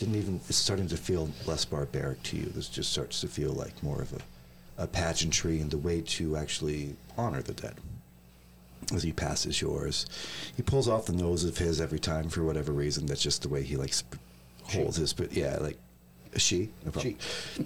didn't even. It's starting to feel less barbaric to you. This just starts to feel like more of a, a pageantry and the way to actually honor the dead. As he passes yours, he pulls off the nose of his every time for whatever reason. That's just the way he likes holds his. But yeah, like she, no problem.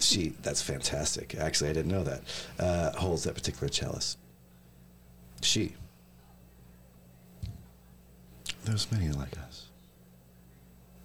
she. That's fantastic. Actually, I didn't know that. Uh, holds that particular chalice. She. There's many like us.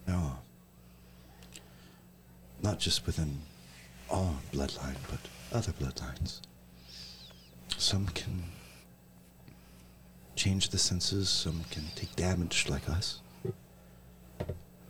Are. Not just within our bloodline, but other bloodlines. Some can change the senses, some can take damage like us.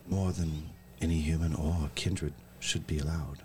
More than any human or kindred should be allowed.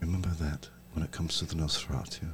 Remember that when it comes to the Nosferatu,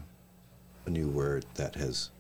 a new word that has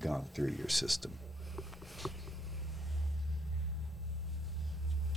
gone through your system.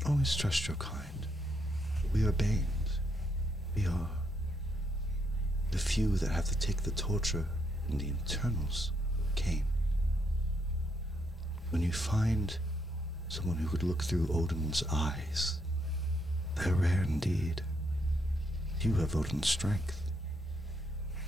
Always trust your kind. We are Banes. We are the few that have to take the torture in the internals Cain. When you find someone who could look through Odin's eyes, they're rare indeed. You have Odin's strength.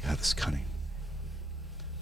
You have his cunning.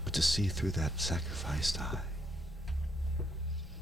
But to see through that sacrificed eye,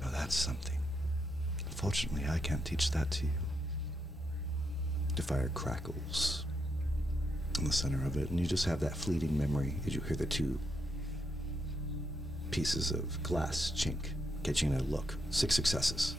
well, that's something. Unfortunately, I can't teach that to you. The fire crackles in the center of it, and you just have that fleeting memory as you hear the two pieces of glass chink, catching a look. Six successes.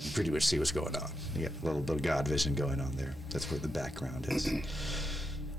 You pretty much see what's going on. You got a little bit of God vision going on there. That's where the background is.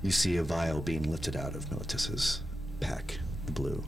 you see a vial being lifted out of Militissa's pack, the blue.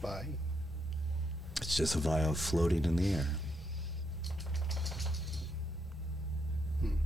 Bye. It's just a vial floating in the air. Hmm.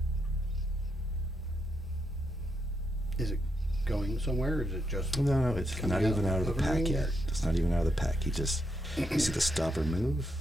Is it going somewhere? Or is it just No, no, it's not out even out of the pack yet. It's not even out of the pack. He just, you see the stopper move,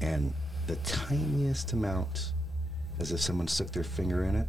and the tiniest amount, as if someone stuck their finger in it,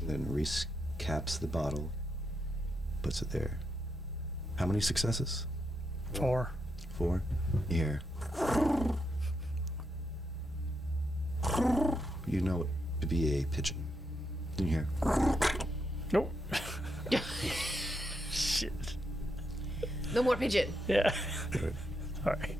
and then recaps the bottle, puts it there. How many successes? Four for. You know it to be a pigeon. In here. Nope. Shit. No more pigeon. Yeah. Sorry.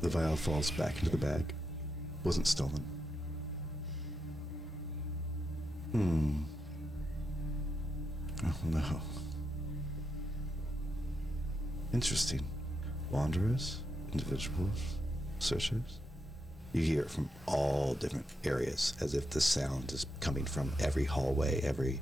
The vial falls back into the bag. Wasn't stolen. Hmm. Oh no. Interesting. Wanderers, individuals, searchers. You hear it from all different areas, as if the sound is coming from every hallway. Every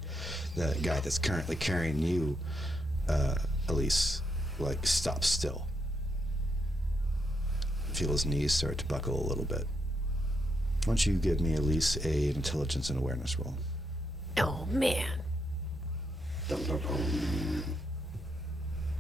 the guy that's currently carrying you, uh, Elise, like stops still feel his knees start to buckle a little bit. Why don't you give me at least a intelligence and awareness roll? Oh man.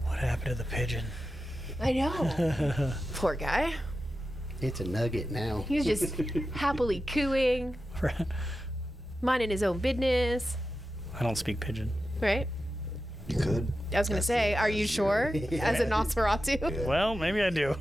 What happened to the pigeon? I know. Poor guy. It's a nugget now. He's just happily cooing, minding his own business. I don't speak pigeon. Right? You could. I was gonna say, are you sure? As a Nosferatu? Well, maybe I do.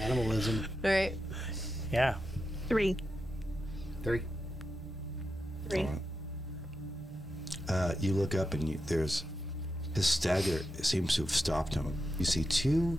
Animalism. right. yeah. Three. Three. Three. Alright. Uh, you look up and you, there's his stagger seems to have stopped him. You see two,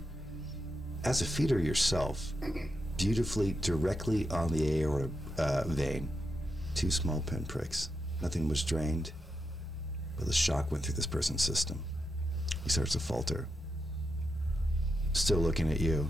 as a feeder yourself, beautifully directly on the aorta uh, vein, two small pinpricks. Nothing was drained, but the shock went through this person's system. He starts to falter. Still looking at you,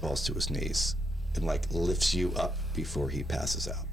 falls to his knees and like lifts you up before he passes out.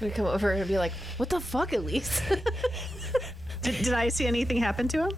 We come over and be like, "What the fuck, Elise?" Did, did I see anything happen to him?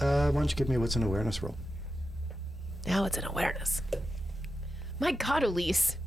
Uh, why don't you give me what's an awareness roll? now it's an awareness. My God, Elise.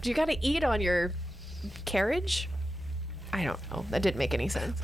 Do you gotta eat on your carriage? I don't know. That didn't make any sense.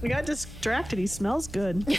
We got distracted. He smells good.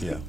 Yeah.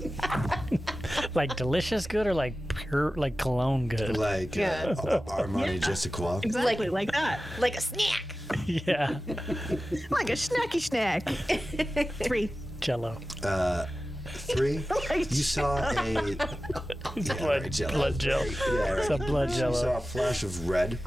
Like delicious good or like pure, like cologne good? Like Yeah. uh, Armani Jessica. Exactly like, that. Like a snack. yeah. Like a snacky snack. Three. Jello. Uh, Three. Right. You saw a yeah, Blood, right, jello. blood gel. Yeah, It's right. a blood You saw a flash of red.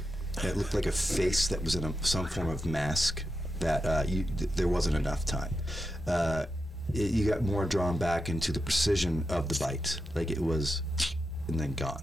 It looked like a face that was in a, some form of mask. That uh, you, th- there wasn't enough time. Uh, it, you got more drawn back into the precision of the bite, like it was, and then gone.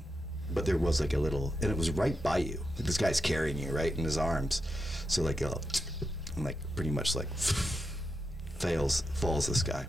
But there was like a little, and it was right by you. Like this guy's carrying you right in his arms, so like a, and like pretty much like fails falls this guy.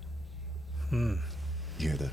You hear the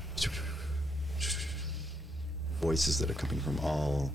voices that are coming from all.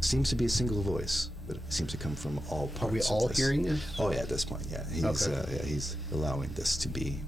Seems to be a single voice, but it seems to come from all parts. Are we of all hearing this? Oh yeah, at this point, yeah, he's Okay. uh, yeah, he's allowing this to be.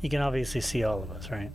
You can obviously see all of us, right?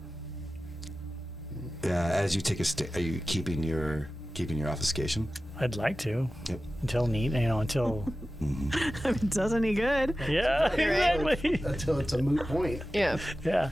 Uh, as you take a sta are you keeping your keeping your obfuscation? I'd like to Yep. until neat, you know, until If it does any good. yeah, exactly. Until it's a moot point. Yeah. Yeah.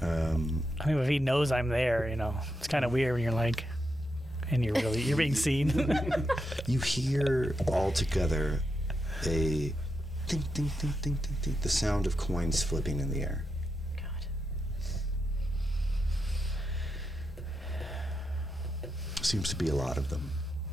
Um, I mean, if he knows I'm there, you know, it's kind of weird when you're like, and you're really you're being seen. you hear all together a ding ding ding ding ding ding, the sound of coins flipping in the air. Seems to be a lot of them,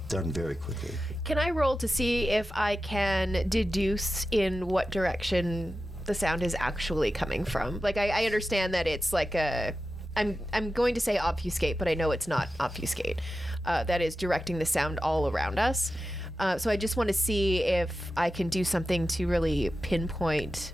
done very quickly. Can I roll to see if I can deduce in what direction the sound is actually coming from? Like, I, I understand that it's like a. I'm I'm going to say obfuscate, but I know it's not obfuscate. Uh, that is directing the sound all around us. Uh, so I just want to see if I can do something to really pinpoint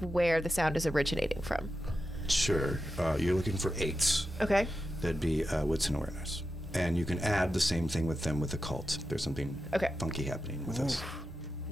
where the sound is originating from. Sure, uh, you're looking for eights. Okay. That'd be uh, wits and awareness. And you can add the same thing with them with the cult. There's something Okay. funky happening with us.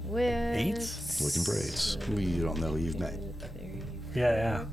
With Eights? Looking for eights. Who you don't know you've met. yeah,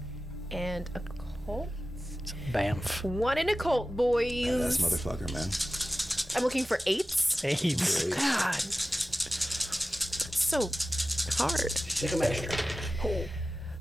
yeah. and a cult. yeah. Bamf. One in occult, boys. That's motherfucker, man. I'm looking for eights. AIDS. God. That's so hard. Take a measure.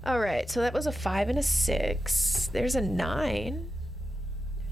All right, so that was a five and a six. There's a nine,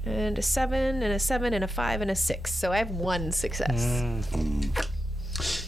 and a seven, and a seven, and a five, and a six. So I have one success. Mm.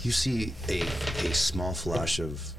You see a, a small flash of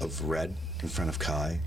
of red in front of Kai.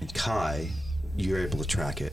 And Kai, you're able to track it.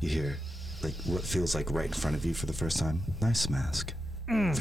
You hear like what feels like right in front of you for the first time. Nice mask. Mm.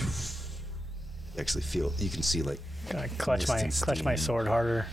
You actually feel. You can see like. Gonna clutch my Instant clutch my steam. sword harder.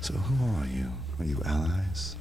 So who are you? Are you allies?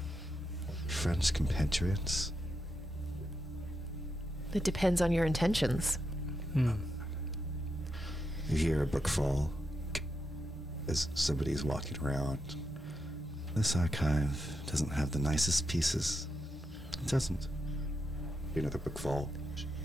Friends, compatriots? It depends on your intentions. You hear a book fall as somebody's walking around. This archive doesn't have the nicest pieces. It doesn't. Another book fall,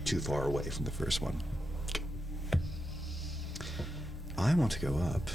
too far away from the first one. I want to go up.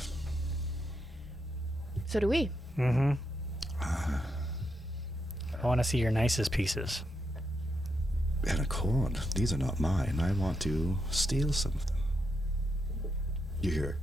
So do we. Mm-hmm. I want to see your nicest pieces. And accord. These are not mine. I want to steal some of them. You hear.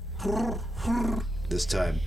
This time,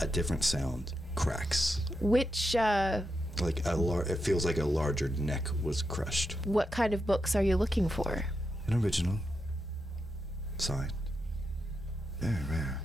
a different sound cracks. Which, uh, Like a lar- it feels like a larger neck was crushed. what kind of books are you looking for? An original. Signed. Very rare.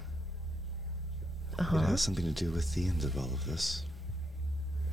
It Uh-huh. has something to do with the end of all of this.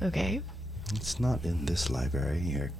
Okay. It's not in this library here.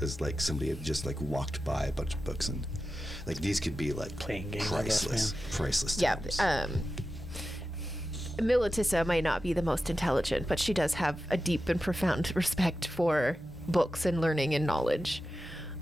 It's like somebody had just like walked by a bunch of books and like these could be like Playing games, I guess, priceless, priceless. Yeah. tomes. Um, Militissa might not be the most intelligent, but she does have a deep and profound respect for books and learning and knowledge.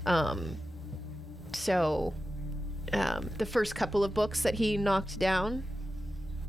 Um, so, um, the first couple of books that he knocked down,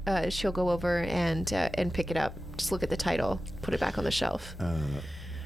uh, she'll go over and uh, and pick it up. Just look at the title, put it back on the shelf. uh,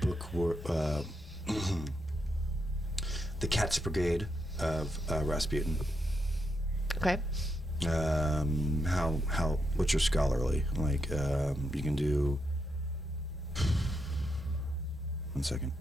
book wor- uh, the Cat's Brigade of uh, Rasputin. Okay. Um, how how what's your scholarly? Like um, you can do. One second.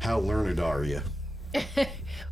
How learned are you?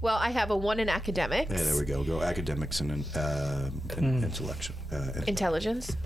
Well, I have a one in academics. Yeah, there we go. Go academics and uh, and intellection. Uh, and- Intelligence.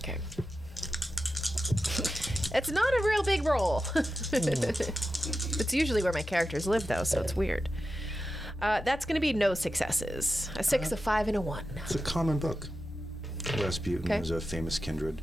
Okay. It's not a real big roll. it's usually where my characters live, though, so it's weird. Uh, that's going to be no successes. A six, a five, and a one. It's a common book. Rasputin Okay. is a famous kindred.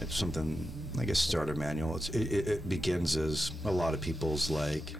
It's something like a starter manual. It's, it, it, it begins as a lot of people's like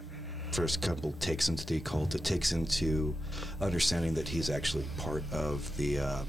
first couple takes into the occult. It takes into understanding that he's actually part of the um,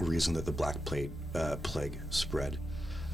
reason that the Black Plague, uh, plague spread,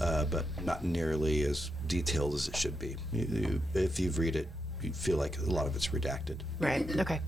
uh, but not nearly as detailed as it should be. You, you, if you read it, you feel like a lot of it's redacted. Right. Okay.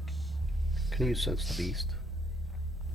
Can you sense the beast?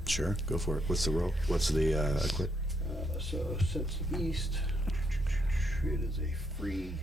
Sure, go for it. What's the roll? What's the uh, equip? Uh, so sense the beast. It is a free.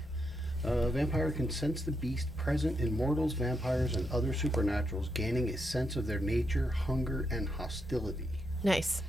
Uh, vampire can sense the beast present in mortals, vampires, and other supernaturals, gaining a sense of their nature, hunger, and hostility. Nice.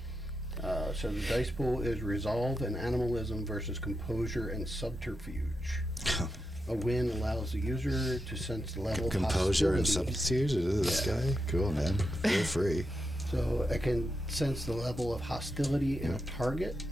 Uh, so the dice pool is resolve and animalism versus composure and subterfuge. A win allows the user to sense the level of Composure and hostility. subterfuge. Is this guy? Cool, man. Feel free. So I can sense the level of hostility in a target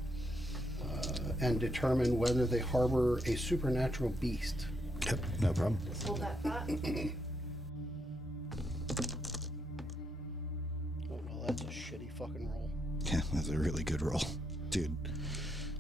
uh, and determine whether they harbor a supernatural beast. Yep, no problem. Hold that thought. Oh, well, that's a shitty fucking roll. Yeah, that's a really good roll. Dude,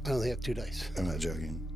I only have two dice. I'm not joking.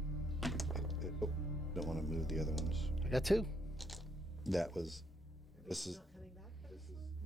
Oh, don't want to move the other ones. I got two. That was. This is.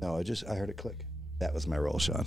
No, I just I heard it click. That was my roll, Sean.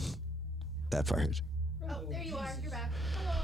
That part. Oh, there you are. You're back. Hello.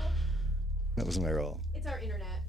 That was my roll. It's our internet.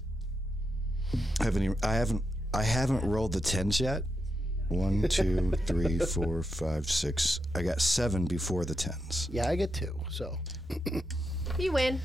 I haven't. Even, I haven't. I haven't rolled the tens yet. One, two, three, four, five, six. I got seven before the tens. Yeah, I get two. So You win.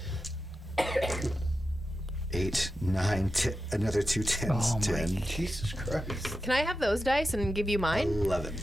Eight, nine, ten. Another two tens. Oh my ten. Jesus Christ, Can I have those dice and give you mine? Eleven.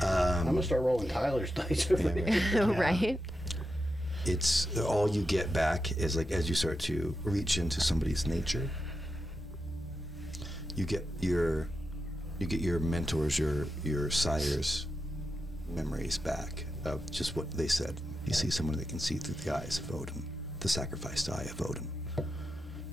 I'm gonna start rolling Tyler's dice. over there. right. it's all you get back is like as you start to reach into somebody's nature you get your you get your mentors your your sires memories back of just what they said you see someone that can see through the eyes of odin the sacrificed eye of odin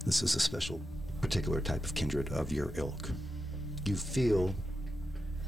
this is a special particular type of kindred of your ilk you feel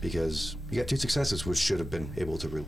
because you got two successes which should have been able to re-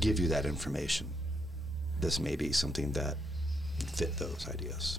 give you that information this may be something that fit those ideas.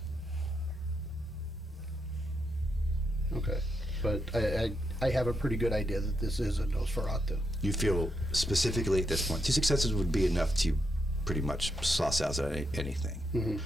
okay. but I, I I have a pretty good idea that this is a Nosferatu. You feel specifically at this point, two successes would be enough to pretty much sauce out any, anything.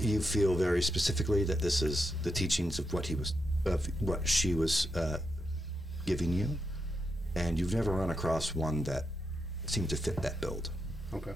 You feel very specifically that this is the teachings of what he was, of what she was uh, giving you, and you've never run across one that seemed to fit that build. Okay.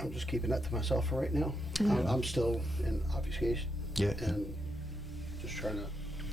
I'm just keeping that to myself for right now. I'm, I'm still in obfuscation. Yeah. And just trying to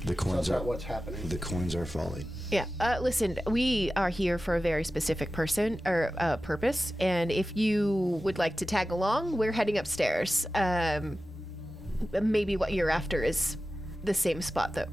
The coins suss are what's happening. the coins are falling. Yeah. Uh, listen, we are here for a very specific person or uh, purpose, and if you would like to tag along, we're heading upstairs. Um, maybe what you're after is the same spot that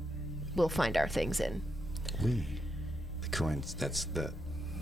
we'll find our things in. We, the coins. That's the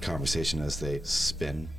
conversation as they spin.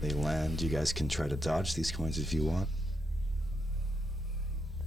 They land. You guys can try to dodge these coins if you want.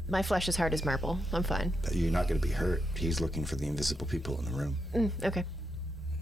My flesh is hard as marble. I'm fine. But you're not going to be hurt. He's looking for the invisible people in the room. Mm, okay.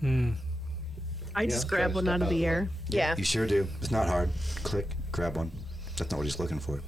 I Yeah, just grab one out of the the air. Yeah. You sure do. It's not hard. Click, grab one. That's not what he's looking for.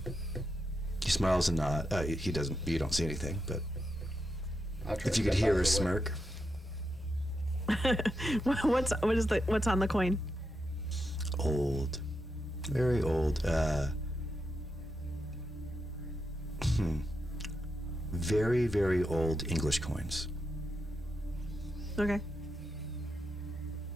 He smiles and nods. Uh, he doesn't. You don't see anything, but if you could hear out her of the way. smirk, what's what is the what's on the coin? Old, very old. Uh, hmm. Very, very old English coins. Okay.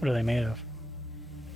What are they made of?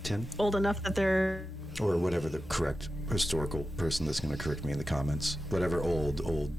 Tin Old enough that they're or whatever the correct historical person that's going to correct me in the comments. Whatever old, old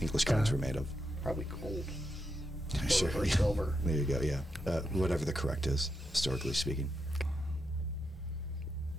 English coins were made of. Probably gold. Or, Sure. or yeah. silver. There you go. Yeah. Uh, whatever the correct is, historically speaking.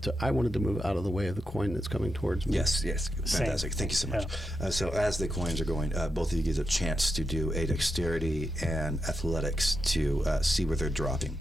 So I wanted to move out of the way of the coin that's coming towards me. Yes, yes. Same. Fantastic. Thank you so much. Uh, so, as the coins are going, uh, both of you get a chance to do a dexterity and athletics to uh, see where they're dropping.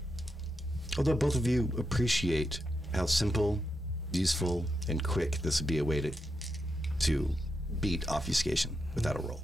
Although both of you appreciate how simple, useful, and quick this would be a way to, to beat obfuscation without a roll.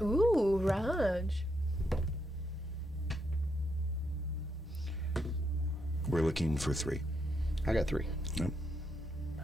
Ooh, Raj. We're looking for three. I got three. Yep.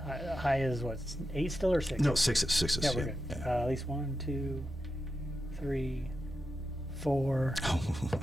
High, high is what? Eight still or six? No, sixes. Sixes. Yeah, we're good. yeah. Uh, at least one, two, three, four,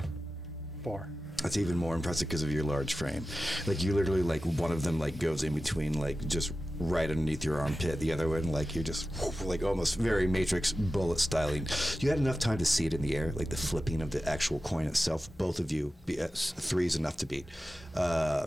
four. That's even more impressive because of your large frame. Like you literally like one of them like goes in between like just right underneath your armpit. The other one like you're just like almost very Matrix bullet styling. You had enough time to see it in the air, like the flipping of the actual coin itself. Both of you, be, uh, three is enough to beat. Uh,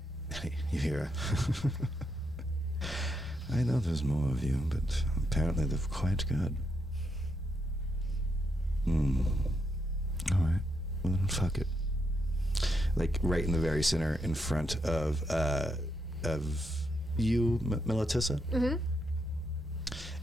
you hear? I know there's more of you, but apparently they're quite good. Hmm. All right. Well then, fuck it like right in the very center in front of uh, of you, M- Melatissa. Mm-hmm.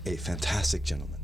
A fantastic gentleman,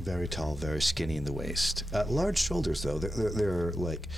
very tall, very skinny in the waist, uh, large shoulders though. They're, they're, they're like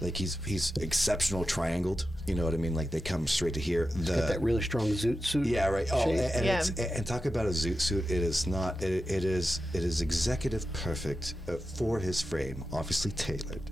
like he's he's exceptional triangled. You know what I mean? Like they come straight to here. The, Got that really strong zoot suit. yeah, right. Oh, shape. and, and, Yeah. it's, and talk about a zoot suit. It is not. It, it is. It is executive perfect uh, for his frame. Obviously tailored.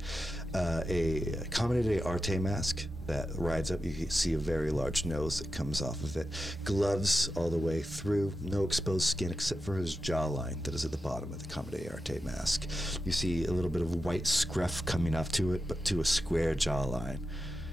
Uh, a Comedy Arte mask that rides up. You see a very large nose that comes off of it. Gloves all the way through. No exposed skin except for his jawline that is at the bottom of the Comedy Arte mask. You see a little bit of white scruff coming off to it, but to a square jawline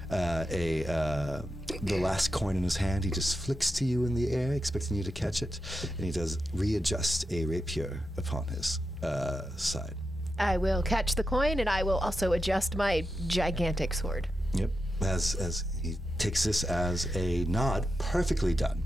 uh, a uh, the last coin in his hand. He just flicks to you in the air, expecting you to catch it, and he does readjust a rapier upon his uh, side. I will catch the coin and I will also adjust my gigantic sword. Yep. As as he takes this as a nod, perfectly done.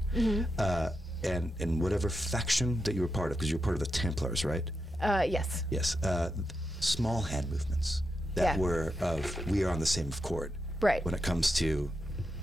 Uh, and in whatever faction that you were part of, because you were part of the Templars, right? Uh, yes. Yes. Uh, small hand movements that Yeah. were of we are on the same accord. Right. When it comes to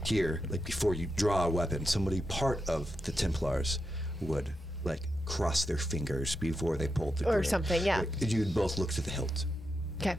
here, like before you draw a weapon, somebody part of the Templars would like cross their fingers before they pulled the Or grip. something, yeah. Like, you'd both look to the hilt. Okay.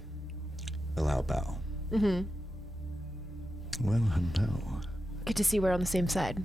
Allow bow. Mm-hmm. Well, hello. Good to see we're on the same side.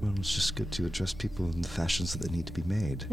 Well, it's just good to address people in the fashions that they need to be made.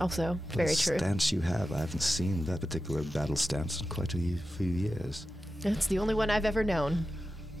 Also, very the true. stance you have, I haven't seen that particular battle stance in quite a few years. It's the only one I've ever known.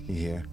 you hear,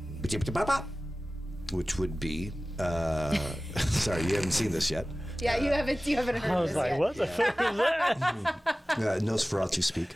which would be, uh, sorry, you haven't seen this yet. Yeah, you haven't you haven't heard I was this like, yet. what the fuck is that? Uh, Nosferatu speak.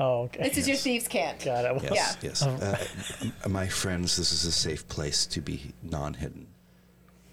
oh, okay. This is your thieves' cant. God, I was. Yes, Yeah. yes. Uh, m- my friends, this is a safe place to be non-hidden.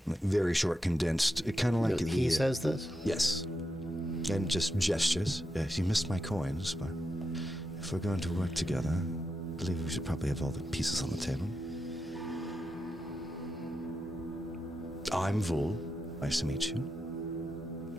Like, Very short, condensed, It kind of like the. he says this. Yes. And just gestures. Yes, you missed my coins, but if we're going to work together, I believe we should probably have all the pieces on the table. I'm Vul. Nice to meet you.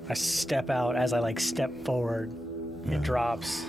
I step out as I like step forward. Yeah. It drops,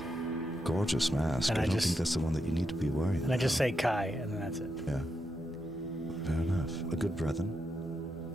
Gorgeous mask. And I, I don't just- think that's the one that you need to be wearing. and I just say Kai, and then that's it. Yeah. Fair enough. A good brethren.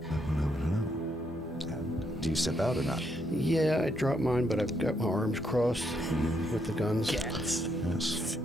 Hello, hello. And do you step out or not? Yeah, I dropped mine, but I've got my arms crossed Mm-hmm. with the guns. Yes. Yes.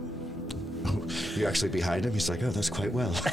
Oh, You're actually behind him. He's like, oh, that's quite well.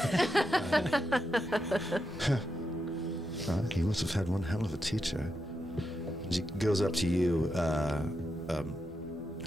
Uh, he must have had one hell of a teacher. He goes up to you, uh, um,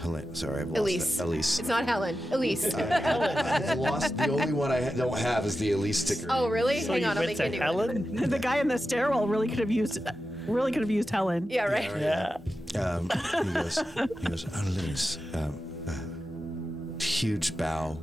Helen. Sorry, I've lost Elise. that. Elise. It's not Helen. Elise. I've lost. The only one I ha- don't have is the Elise sticker. oh, really? So Hang you on, I'll went make to a new one. Helen? the guy in the stairwell really could have used really could have used Helen. Yeah, right. Yeah. Um, he goes, he goes, oh, Elise, um, uh, huge bow.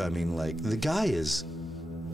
I mean, like, the guy is,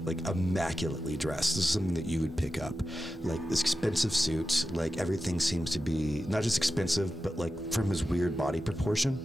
like, immaculately dressed. This is something that you would pick up. Like, this expensive suit, like, everything seems to be not just expensive, but, like, from his weird body proportion,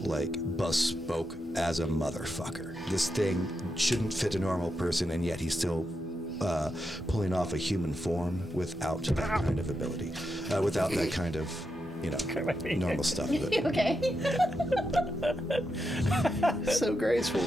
like, bespoke as a motherfucker. This thing shouldn't fit a normal person, and yet he's still uh, pulling off a human form without that kind of ability, uh, without that kind of, you know, my finger. normal stuff. But, okay. So graceful.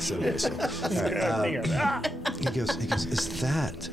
So graceful. All right, um, Ah! he goes, he goes, is that?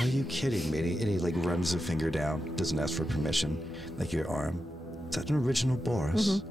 Are you kidding me? And he, and he like runs a finger down, doesn't ask for permission, like your arm. Is that an original Boris?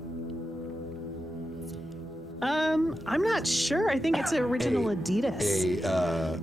Um, I'm not sure. I think it's an original A- Adidas. A uh,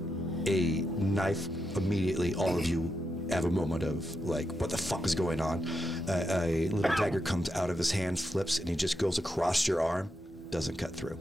a knife. Immediately, all of you have a moment of like, what the fuck is going on? Uh, a little dagger comes out of his hand, flips, and he just goes across your arm. Doesn't cut through.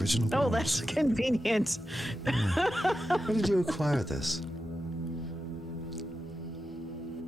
Original. oh, Boris. that's convenient. Where did you acquire this?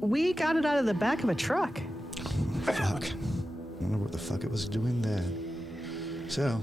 We got it out of the back of a truck. Fuck. I wonder what the fuck it was doing there. So,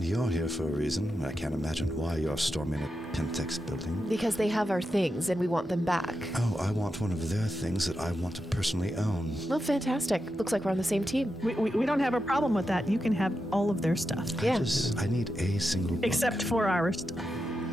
you're here for a reason. I can't imagine why you're storming a Pentex building. Because they have our things and we want them back. Oh, I want one of their things that I want to personally own. Well, fantastic. Looks like we're on the same team. We, we, we don't have a problem with that. You can have all of their stuff. I Yeah. just, I need a single book. Except for our stuff.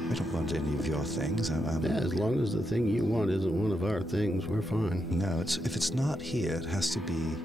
I don't want any of your things. I, I'm, Yeah, as long as the thing you want isn't one of our things, we're fine. No, it's if it's not here, it has to be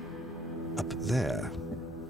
up there.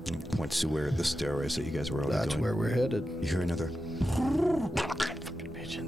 And points to where the stairway is that you guys were already That's going. where we're headed. You hear another,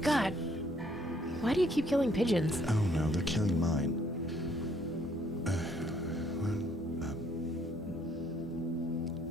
God. Why do you keep killing pigeons? oh no, they're killing mine.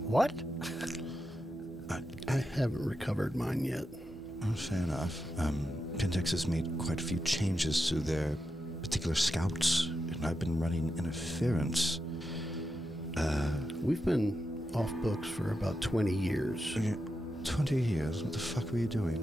What? I haven't recovered mine yet. Oh, fair enough. Um, Pentex has made quite a few changes to their particular scouts, and I've been running interference. We've been off books for about 20 years. Yeah, Twenty years. What the fuck were you doing?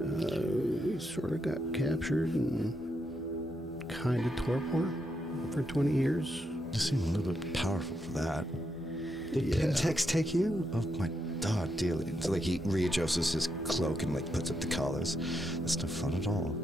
Uh, we sort of got captured and kind of torpor for 20 years. You seem a little bit powerful for that. Did Yeah. Pentex take you? Oh my god, dearly. So like he readjusts his cloak and like puts up the collars. That's no fun at all.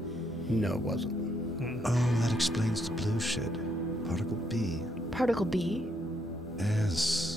No, it wasn't. Oh, that explains the blue shit. Particle B. Particle B? Yes.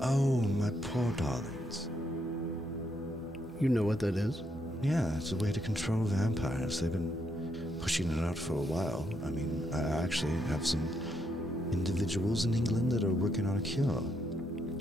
Oh, my poor darlings. You know what that is? Yeah, it's a way to control vampires. They've been pushing it out for a while. I mean, I actually have some individuals in England that are working on a cure.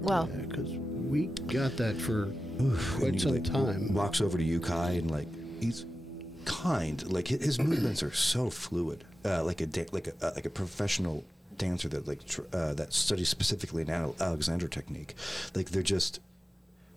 Well, Yeah, because we got that for Oof, quite some like, time. Walks over to you, Kai, and like he's kind. Like his movements are so fluid, uh, like a da- like a uh, like a professional dancer that like tr- uh, that studies specifically an Alexander technique. Like they're just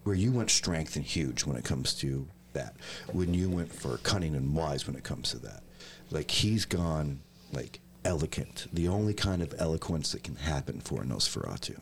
where you went strength and huge when it comes to that. When you went for cunning and wise when it comes to that. Like he's gone like eloquent. The only kind of eloquence that can happen for Nosferatu.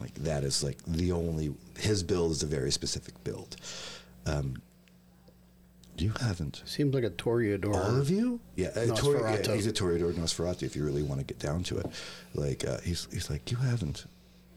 Like that is like the only his build is a very specific build. Um, you haven't Seems like a Toreador. all of you? Yeah, uh, Tori- yeah, Nosferatu. he's a Toreador Nosferatu if you really want to get down to it. Like uh, he's he's like you haven't.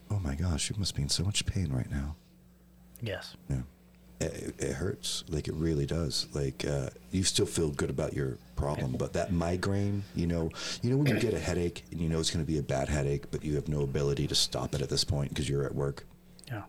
Oh my gosh, you must be in so much pain right now. Yes. Yeah. It, it hurts. Like it really does. Like uh, you still feel good about your problem, but that migraine, you know, you know when you get a headache and you know it's going to be a bad headache, but you have no ability to stop it at this point because you're at work. Yeah.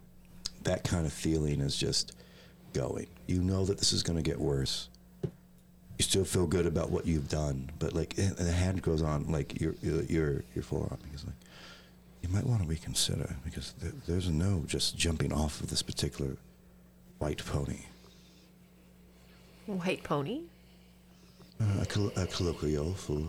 That kind of feeling is just going. You know that this is going to get worse. You still feel good about what you've done, but like eh, the hand goes on, like your your your, forearm is like. You might want to reconsider because there, there's no just jumping off of this particular white pony. White pony? Uh, a, coll- a colloquial for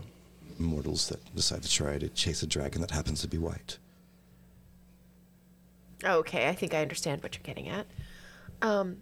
mortals that decide to try to chase a dragon that happens to be white. Okay, I think I understand what you're getting at. Um,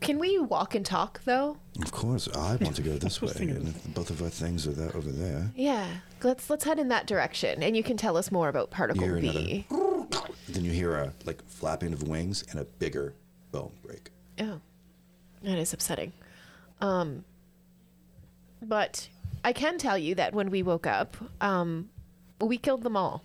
can we walk and talk though? Of course, I want to go this way, and if both of our things are that over there, Yeah, let's let's head in that direction, and you can tell us more about Particle You're B. then you hear a like flapping of wings and a bigger bone break. Oh, that is upsetting. Um, but I can tell you that when we woke up, um, we killed them all.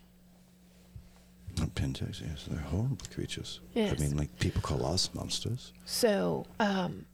Pentex, yes, they're horrible creatures. Yes. I mean, like people call us monsters. So, um,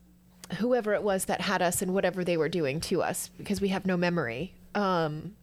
whoever it was that had us and whatever they were doing to us, because we have no memory, um,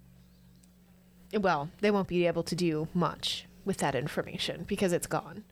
well, they won't be able to do much with that information because it's gone.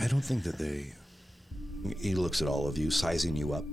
I don't think that they. He looks at all of you, sizing you up.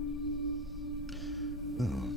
Oh,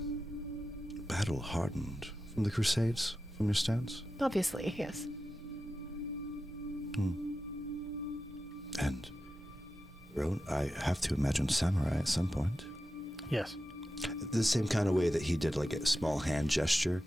battle hardened from the Crusades, from your stance, Obviously, yes. Hmm. and Ro- I have to imagine samurai at some point. Yes. The same kind of way that he did, like a small hand gesture.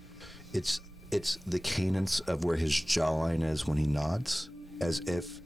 It's it's the cadence of where his jawline is when he nods, as if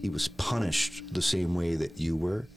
he was punished the same way that you were.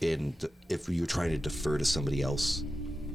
In the, if you were trying to defer to somebody else,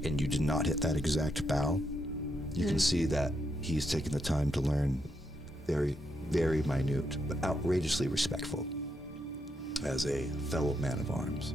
and you did not hit that exact bow, you can mm. see that he's taken the time to learn very, very minute, but outrageously respectful as a fellow man of arms.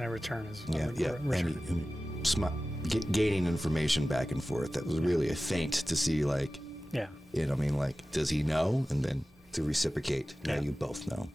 I return as Yeah, uh, yeah. re- And, and smi- ga- gaining information back and forth. That was really a feint to see, like, yeah. you know, I mean, like, does he know? And then to reciprocate. Now Yeah. you both know.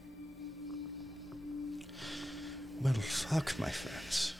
Well, fuck, my friends.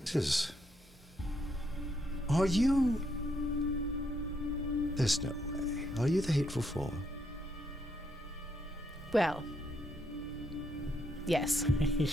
This is. Are you. There's no way. Are you the Hateful Four? Well, yes. he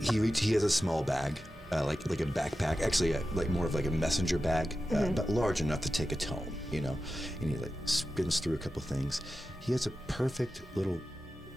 he reach, he has a small bag, uh, like like a backpack. Actually, uh, like more of like a messenger bag, uh, but large enough to take a tome, you know. And he like spins through a couple things. He has a perfect little,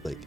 like,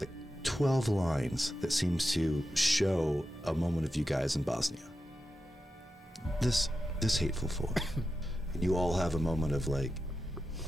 like twelve lines that seems to show a moment of you guys in Bosnia. This this hateful four. and you all have a moment of like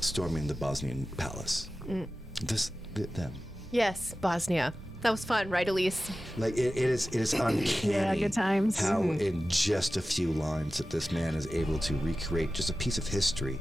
storming the Bosnian palace. Mm. This th- them. Yes, Bosnia. That was fun, right, Elise? Like it, it is, it is uncanny. Yeah, good times. How mm-hmm. in just a few lines that this man is able to recreate just a piece of history,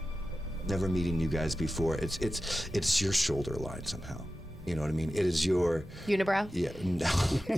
never meeting you guys before. It's it's it's your shoulder line somehow. You know what I mean? It is your Unibrow? yeah. No,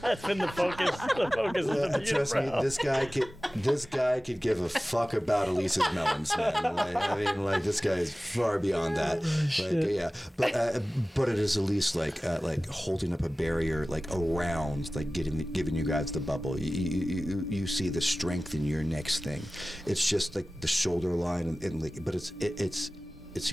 That's been the focus. The focus of the trust me, this guy could this guy could give a fuck about Elise's melons, man. Like, I mean, like this guy is far beyond that. Like, yeah, but uh, but it is at least like uh, like holding up a barrier like around, like getting giving you guys the bubble. You, you, you, you see the strength in your next thing. It's just like the shoulder line, and, and like, but it's it, it's it's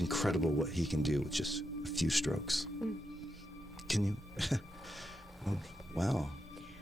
incredible what he can do with just a few strokes. Can you? oh, wow.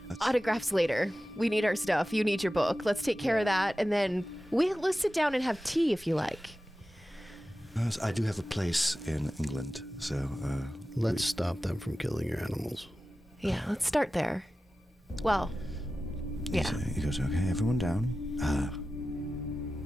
That's- Autographs later. We need our stuff. You need your book. Let's take care of that, and then we let's sit down and have tea if you like. I do have a place in England, so uh, Let's stop them from killing your animals. Yeah, let's start there. Well, he yeah. he goes, "Okay, everyone down. Uh,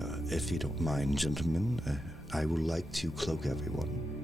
uh, if you don't mind, gentlemen, uh, I would like to cloak everyone."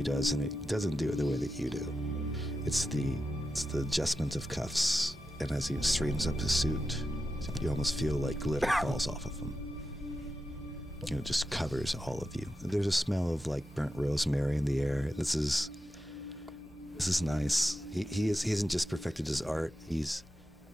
He does, and he doesn't do it the way that you do. It's the it's the adjustment of cuffs, and as he straightens up his suit, you almost feel like glitter falls off of him. you know, just covers all of you. There's a smell of like burnt rosemary in the air. This is this is nice. He he is he hasn't just perfected his art. He's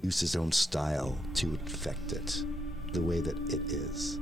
used his own style to affect it the way that it is.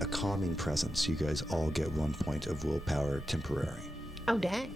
A calming presence. You guys all get one point of willpower temporary. Oh dang.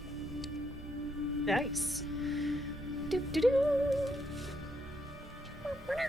Nice. Doo, doo, doo.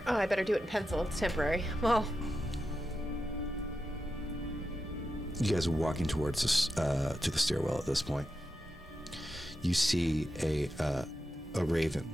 Oh, I better do it in pencil. It's temporary. Well, You guys are walking towards this, uh, to the stairwell at this point. You see a uh, a raven,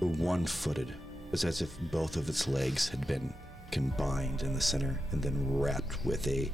one-footed. It's as if both of its legs had been combined in the center and then wrapped with a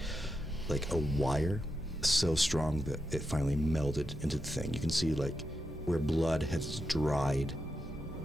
like a wire so strong that it finally melded into the thing. You can see like where blood has dried,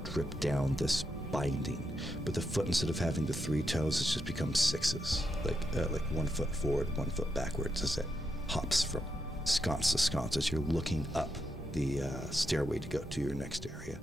drip down this binding, but the foot instead of having the three toes, it's just become sixes, like uh, like one foot forward, one foot backwards as it hops from sconce to sconce as you're looking up the uh, stairway to go to your next area.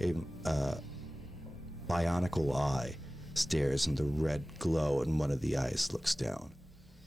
A uh, bionicle eye stares, and the red glow in one of the eyes looks down.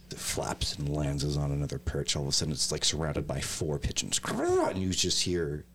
It flaps and lands on another perch. All of a sudden, it's like surrounded by four pigeons, and you just hear.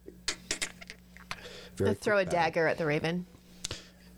Very I'll throw a quick battle. dagger at the raven.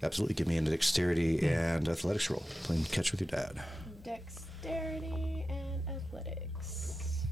Absolutely. Give me a dexterity and athletics roll. Playing catch with your dad. Dexterity and athletics.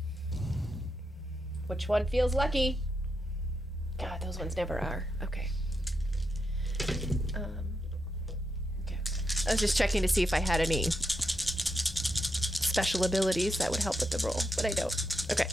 Which one feels lucky? God, those ones never are. Okay. Um, okay. I was just checking to see if I had any special abilities that would help with the roll, but I don't. Okay.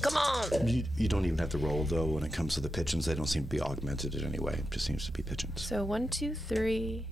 Come on! You, you don't even have to roll, though, when it comes to the pigeons. They don't seem to be augmented in any way. It just seems to be pigeons. So one, two, three,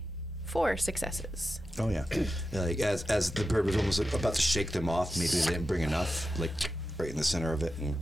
four successes. Oh, yeah. like, as, as the bird was almost like, about to shake them off, maybe they didn't bring enough, like, right in the center of it, and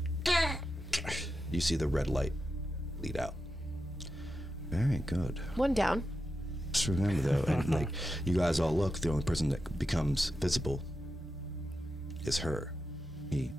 you see the red light lead out. Very good. One down. Just remember though, and like you guys all look, the only person that becomes visible is her. He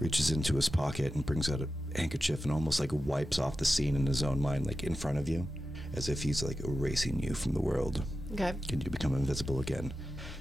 reaches into his pocket and brings out a handkerchief and almost like wipes off the scene in his own mind, like in front of you, as if he's like erasing you from the world. Okay. And you become invisible again.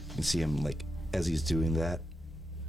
You can see him like as he's doing that,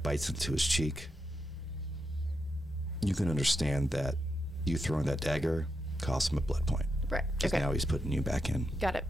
bites into his cheek. You can understand that you throwing that dagger cost him a blood point. Right. Because Okay. now he's putting you back in. Got it.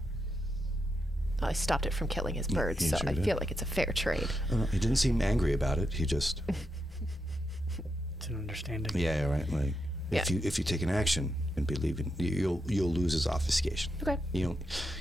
I stopped it from killing his birds, you so sure I did. feel like it's a fair trade. Uh, he didn't seem angry about it. He just, It's an understanding. yeah, yeah, right. Like, if Yeah. you if you take an action and believe in, you- you'll you'll lose his obfuscation. Okay. You know,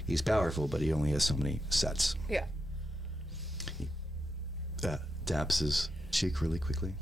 he's powerful, but he only has so many sets. Yeah. Uh, dabs his cheek really quickly.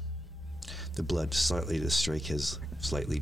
The blood slightly to strike his slightly,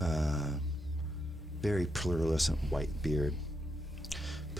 uh, very pearlescent white beard.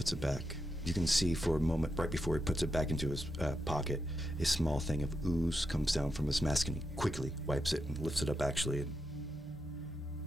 Puts it back. You can see for a moment, right before he puts it back into his uh, pocket, a small thing of ooze comes down from his mask, and he quickly wipes it and lifts it up. Actually, and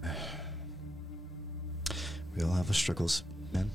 we all have our struggles, men.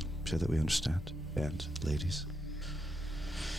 I'm sure that we understand, and ladies.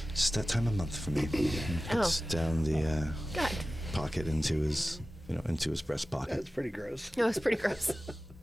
It's that time of month for me. He puts down the uh, God. pocket into his, you know, into his breast pocket. That's pretty gross. No, it's pretty gross.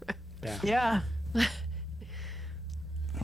yeah. Yeah.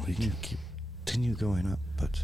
We can keep, continue going up, but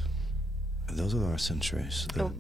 those are our centuries. The, Oh.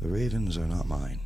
the ravens are not mine.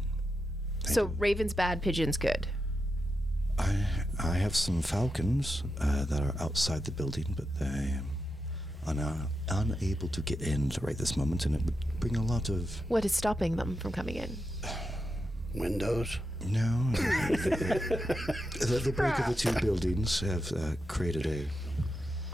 I so do- Raven's bad, Pigeon's good. I I have some falcons uh, that are outside the building, but they are now unable to get in right this moment, and it would bring a lot of What is stopping them from coming in? Windows. no. the, the break of the two buildings have uh, created a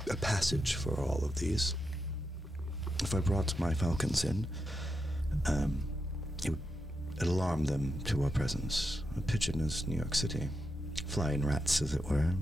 a passage for all of these. If I brought my falcons in, um, it would alarm them to our presence. A pigeon is New York City, flying rats, as it were.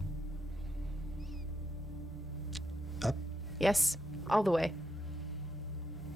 Up. Yes, all the way.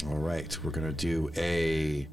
All right, we're gonna do a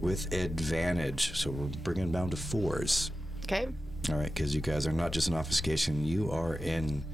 with advantage. So we're bringing them down to fours. Okay. All right, because you guys are not just an obfuscation, you are in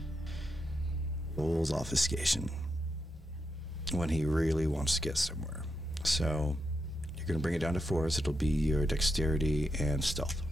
Vol's obfuscation when he really wants to get somewhere. So you're going to bring it down to fours. It'll be your dexterity and stealth.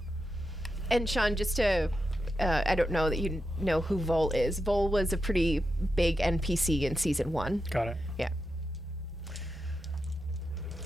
And Sean, just to, uh, I don't know that you know who Vol is. Vol was a pretty big NPC in season one. Got it. Yeah.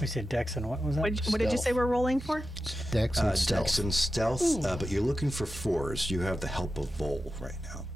We said Dex and what was that? What, what did you say we're rolling for? Dex and Uh, stealth. Dex and stealth, uh, but you're looking for fours. You have the help of Vol right now.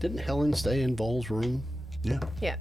Didn't Helen stay in Vol's room? Yeah. Yeah.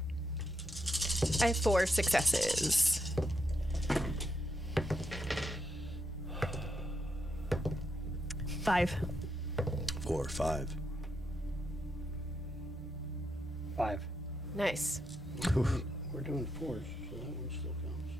I have four successes. Five. Four, five. Five. Nice. We're doing fours, so that one still counts.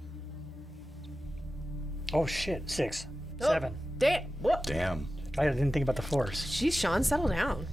Oh shit, six, Oh, seven. Damn. What? Damn. I didn't think about the force. Jeez, Sean, settle down.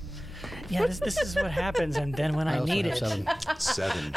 Yeah, this, this is what happens, and then when I, also need it, seven. Seven.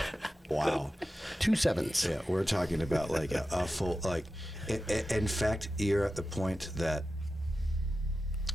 wow. Two sevens. Yeah, we're talking about like a, a full like. i- i- In fact, you're at the point that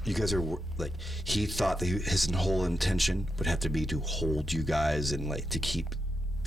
you guys are like he thought that his whole intention would have to be to hold you guys and like to keep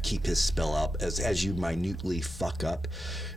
keep his spell up as as you minutely fuck up.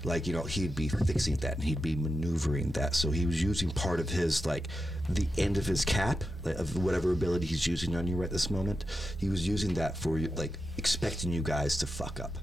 Like you know he'd be fixing that and he'd be maneuvering that. So he was using part of his like the end of his cap like, of whatever ability he's using on you right this moment. He was using that for you like expecting you guys to fuck up.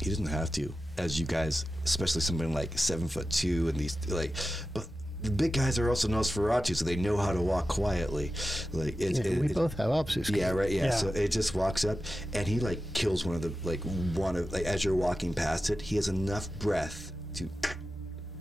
He doesn't have to as you guys especially something like seven foot two and these like but the big guys are also Nosferatu, so they know how to walk quietly. Like it, Yeah, it- we it- both have opposites. yeah, right. Yeah. Yeah. So it just walks up, and he like kills one of the like one of like as you're walking past it, he has enough breath to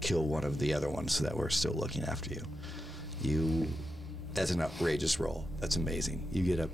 kill one of the other ones so that we're still looking after you. You, that's an outrageous roll. That's amazing. You get up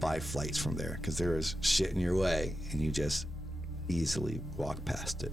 five flights from there because there is shit in your way, and you just easily walk past it.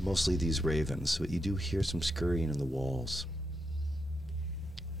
Mostly these ravens, but you do hear some scurrying in the walls.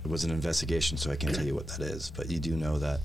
It was an investigation, so I can't tell you what that is, but you do know that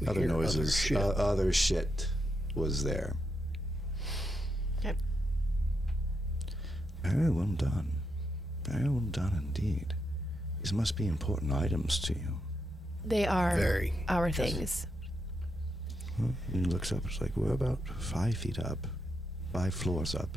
We other hear noises, shit. uh, other shit was there. Okay. Very well done. Very well done indeed. These must be important items to you. They are Very. our things. Well, he looks up. It's like we're about five feet up, five floors up.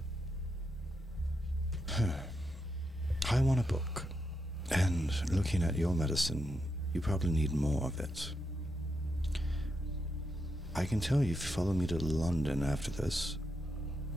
I want a book, and looking at your medicine, you probably need more of it. I can tell you if you follow me to London after this,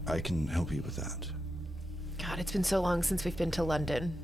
I can help you with that. God, it's been so long since we've been to London.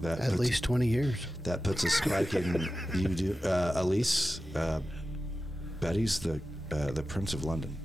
That At puts- least 20 years. that puts a spike in you. Do uh, Elise? Uh, Betty's the uh, the Prince of London.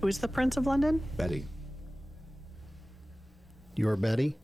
Who's the Prince of London? Betty. Your Betty?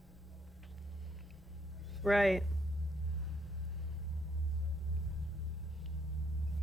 Right.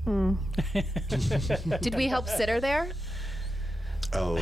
Did we help sit her there? Oh,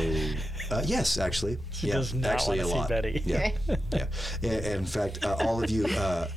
uh, yes, actually. She yeah, does not actually wanna a see lot. Betty. Yeah, yeah. And, in fact, uh, all of you. Uh,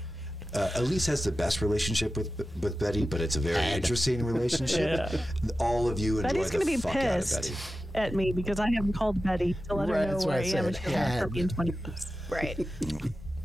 uh, Elise has the best relationship with with Betty, but it's a very interesting relationship. All of you enjoy Betty's the going to be fuck out of Betty. At me because I haven't called Betty to let Right, her know where I I am and said. she'll have Had. me in 20 minutes. Right.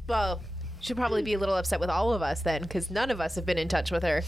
well, she'll probably be a little upset with all of us then, because none of us have been in touch with her.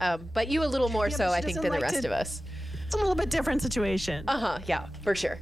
Um, but you a little more Yeah, so, I think, doesn't than the rest to- of us. It's a little bit different situation. Uh huh. Yeah, for sure.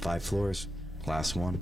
Five floors. Last one.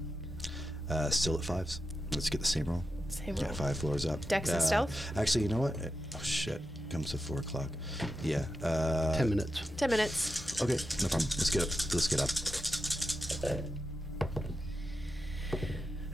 Uh, still at fives. Let's get the same roll. Same Yeah, roll. five floors up. Dex and Uh, stealth? Actually, you know what? Oh shit! Comes to four o'clock. Yeah. Uh, 10 minutes. Ten minutes. Okay, no problem. Let's get up. Let's get up.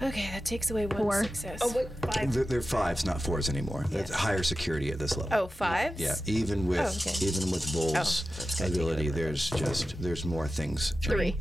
Okay, that takes away one Four. success. Oh, wait, five. They're, they're fives, not fours anymore. That's Yeah. higher security at this level. Oh, fives? Yeah, even with Oh, okay. even with Vol's that's ability, it over. there's just there's more things. Three.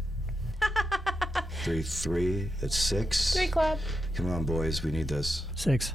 Three, three. That's six. Three club. Come on, boys. We need this. six.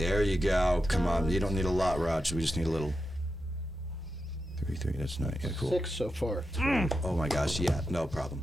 There you go. Come on. You don't need a lot, Raj. We just need a little. Three, three. That's not. Yeah, cool. Six so far. Oh my gosh. Yeah. No problem.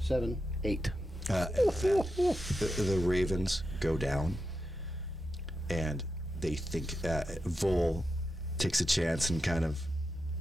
Seven, eight. Uh, fact, the, the ravens go down, and they think uh, Vol takes a chance and kind of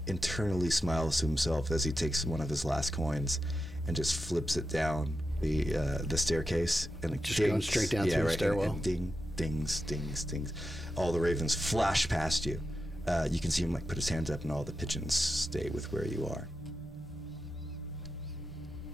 internally smiles to himself as he takes one of his last coins and just flips it down the uh, the staircase and it Just going dings. straight down through the and- stairwell. and ding, dings, dings, dings. All the ravens flash past you. Uh, you can see him like put his hands up, and all the pigeons stay with where you are.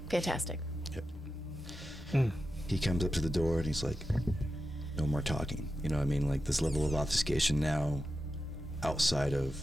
Fantastic. Yep. He comes up to the door and he's like, no more talking. You know what I mean? Like this level of obfuscation now outside of.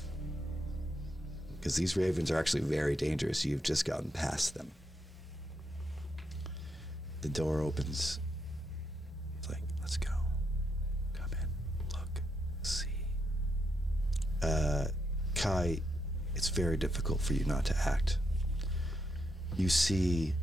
Because these ravens are actually very dangerous. You've just gotten past them. The door opens. It's like, let's go. Come in. Look. See. Uh, Kai, it's very difficult for you not to act. You see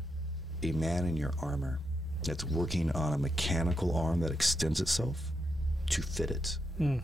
a man in your armor that's working on a mechanical arm that extends itself to fit it. Hmm.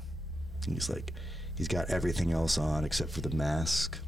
And he's like, he's got everything else on except for the mask.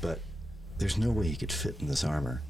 But there's no way he could fit in this armor.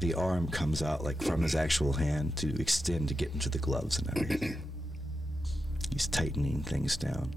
The arm comes out like from his actual hand to extend to get into the gloves and everything. he's tightening things down.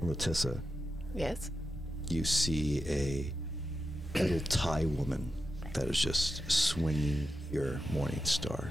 Letitia, Yes. you see a little Thai woman that is just swinging your morning star,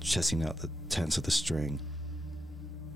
chesting out the tents of the string.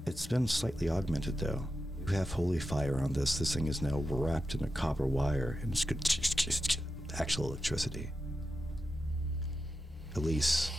It's been slightly augmented though. You have holy fire on this. This thing is now wrapped in a copper wire and it's good actual electricity. Elise,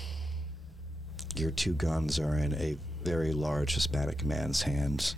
your two guns are in a very large Hispanic man's hands.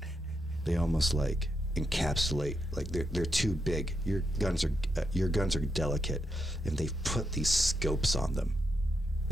They almost like encapsulate like they're they're too big. Your guns are uh, your guns are delicate, and they've put these scopes on them.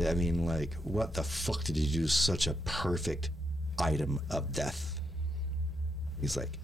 I mean, like, what the fuck did you do? Such a perfect item of death. He's like,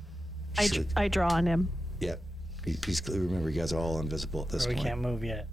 I, I draw on him. Yep. He- He's remember you guys are all invisible at this Or we point. can't move yet.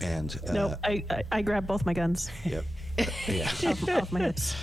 And uh, no, I, I I grab both my guns Yep. yeah. off, off my hips.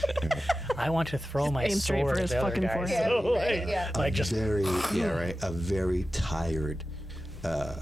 I want to throw my Aim straight sword for at his the other fucking guy. forehead. So, Yeah, right, like, yeah. like just very yeah right a very tired uh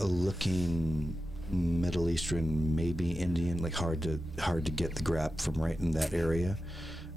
looking middle eastern maybe indian like hard to hard to get the grab from right in that area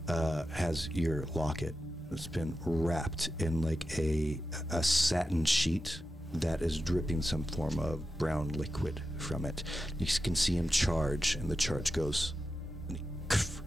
uh has your locket it's been wrapped in like a a satin sheet that is dripping some form of brown liquid from it you can see him charge and the charge goes and he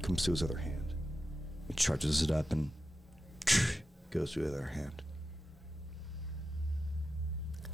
comes to his other hand he charges it up and goes to his other hand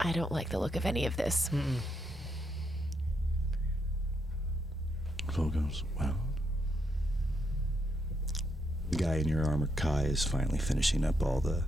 I don't like the look of any of this. It all goes well. The guy in your armor, Kai, is finally finishing up all the.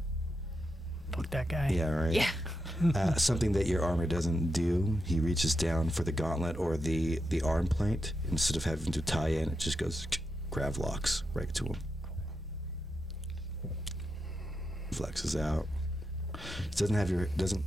fuck that guy. Yeah, right. Yeah. uh, something that your armor doesn't do. He reaches down for the gauntlet or the the arm plate instead of having to tie in. It just goes grav locks right to him. Flexes out. It doesn't have your doesn't.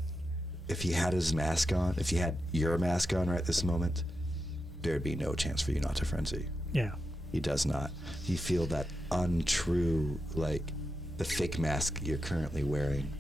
If he had his mask on, if he had your mask on right this moment, there'd be no chance for you not to frenzy. Yeah. He does not. You feel that untrue, like the fake mask you're currently wearing.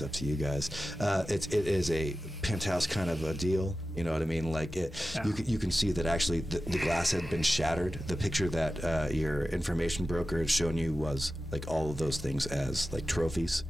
It's up to you guys. Uh, it's it is a penthouse kind of a deal. You know what I mean? Like it, you Yeah. can you can see that actually the, the glass had been shattered. The picture that uh, your information broker had shown you was like all of those things as like trophies.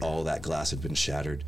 All that glass had been shattered.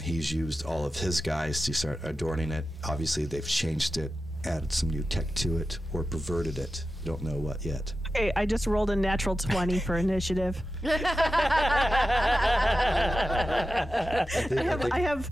He's used all of his guys to start adorning it. Obviously, they've changed it, added some new tech to it, or perverted it. Don't know what yet. Okay, I just rolled a natural 20 for initiative. I think, I have, I have,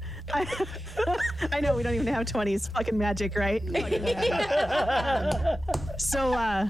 I, I know we don't even have 20s. Fucking magic, right? Fucking magic. so, uh,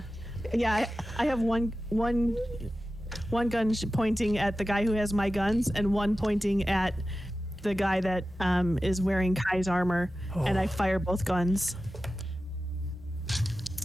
yeah, I, I have one, one, one gun sh- pointing at the guy who has my guns, and one pointing at the guy that um, is wearing Kai's armor, and I fire both guns.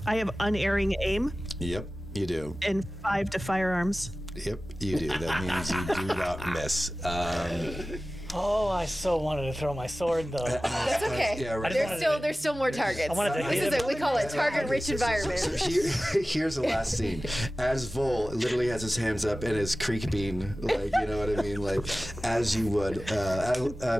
I have unerring aim Yep, you do. and five to firearms. Yep, you do. That means you do not miss. Um, Oh, I so wanted to throw my sword though. That's okay. Yeah, right. There's still there's still more targets. I wanted to This hit is him. a, we call it target rich environment. So here, here's the last scene. As Vol literally has his hands up and is creeping, like you know what I mean, like as you would. Uh, I, I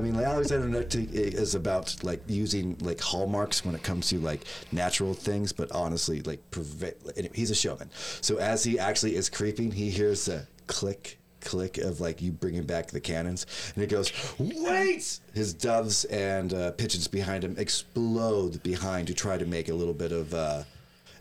mean, like Alexander is about like using like hallmarks when it comes to like natural things, but honestly, like prevent. He's a showman. So as he actually is creeping, he hears a click. Click of like you bringing back the cannons, and it goes, wait! His doves and uh, pigeons behind him explode behind to try to make a little bit of uh,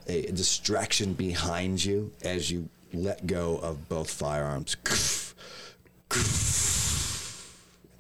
a distraction behind you as you let go of both firearms.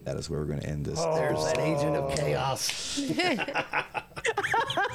That is where we're going to end this. There's that agent of chaos.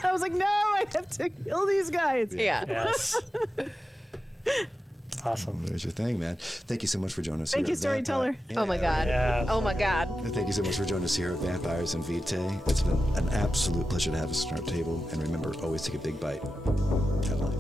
I was like, no, I have to kill these guys. Yeah. Yes. awesome. There's your thing, man. Thank you so much for joining us. Thank here you, at Vampi- storyteller. Oh, oh my god. Yeah. Oh my god. Thank you so much for joining us here at Vampires and Vitae. It's been an absolute pleasure to have us at our table. And remember, always take a big bite. Have life.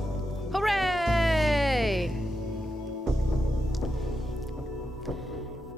Hooray!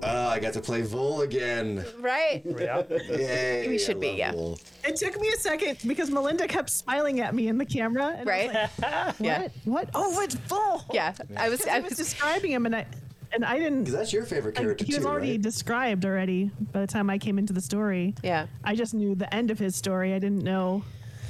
Oh, I got to play Vol again. Right? Yeah. Yay. We should be, yeah. Vol. It took me a second because Melinda kept smiling at me in the camera. And I was Right? like, Yeah. what? What? Oh, it's full. Yeah. I was I I was was describing him, and I and I didn't. 'Cause that's your favorite I- character he was too, already right? described already by the time I came into the story. Yeah. I just knew the end of his story. I didn't know.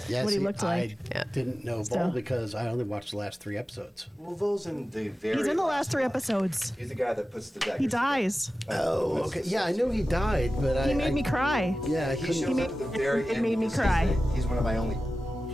Yeah, what he see, looked like. I Yeah. didn't know So- Vol because I only watched the last three episodes. Well, Vol's in the very. He's in the last three episodes. He's the guy that puts the daggers. He dies. Oh, okay. Yeah, I knew he died, but I. He made I, me cry. Yeah, I He couldn't. shows made- up at the very it end. made me says cry. that He's one of my only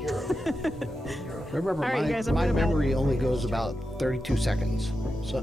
heroes. Remember, All right, my, guys, I'm my gonna- memory only goes about 32 seconds. So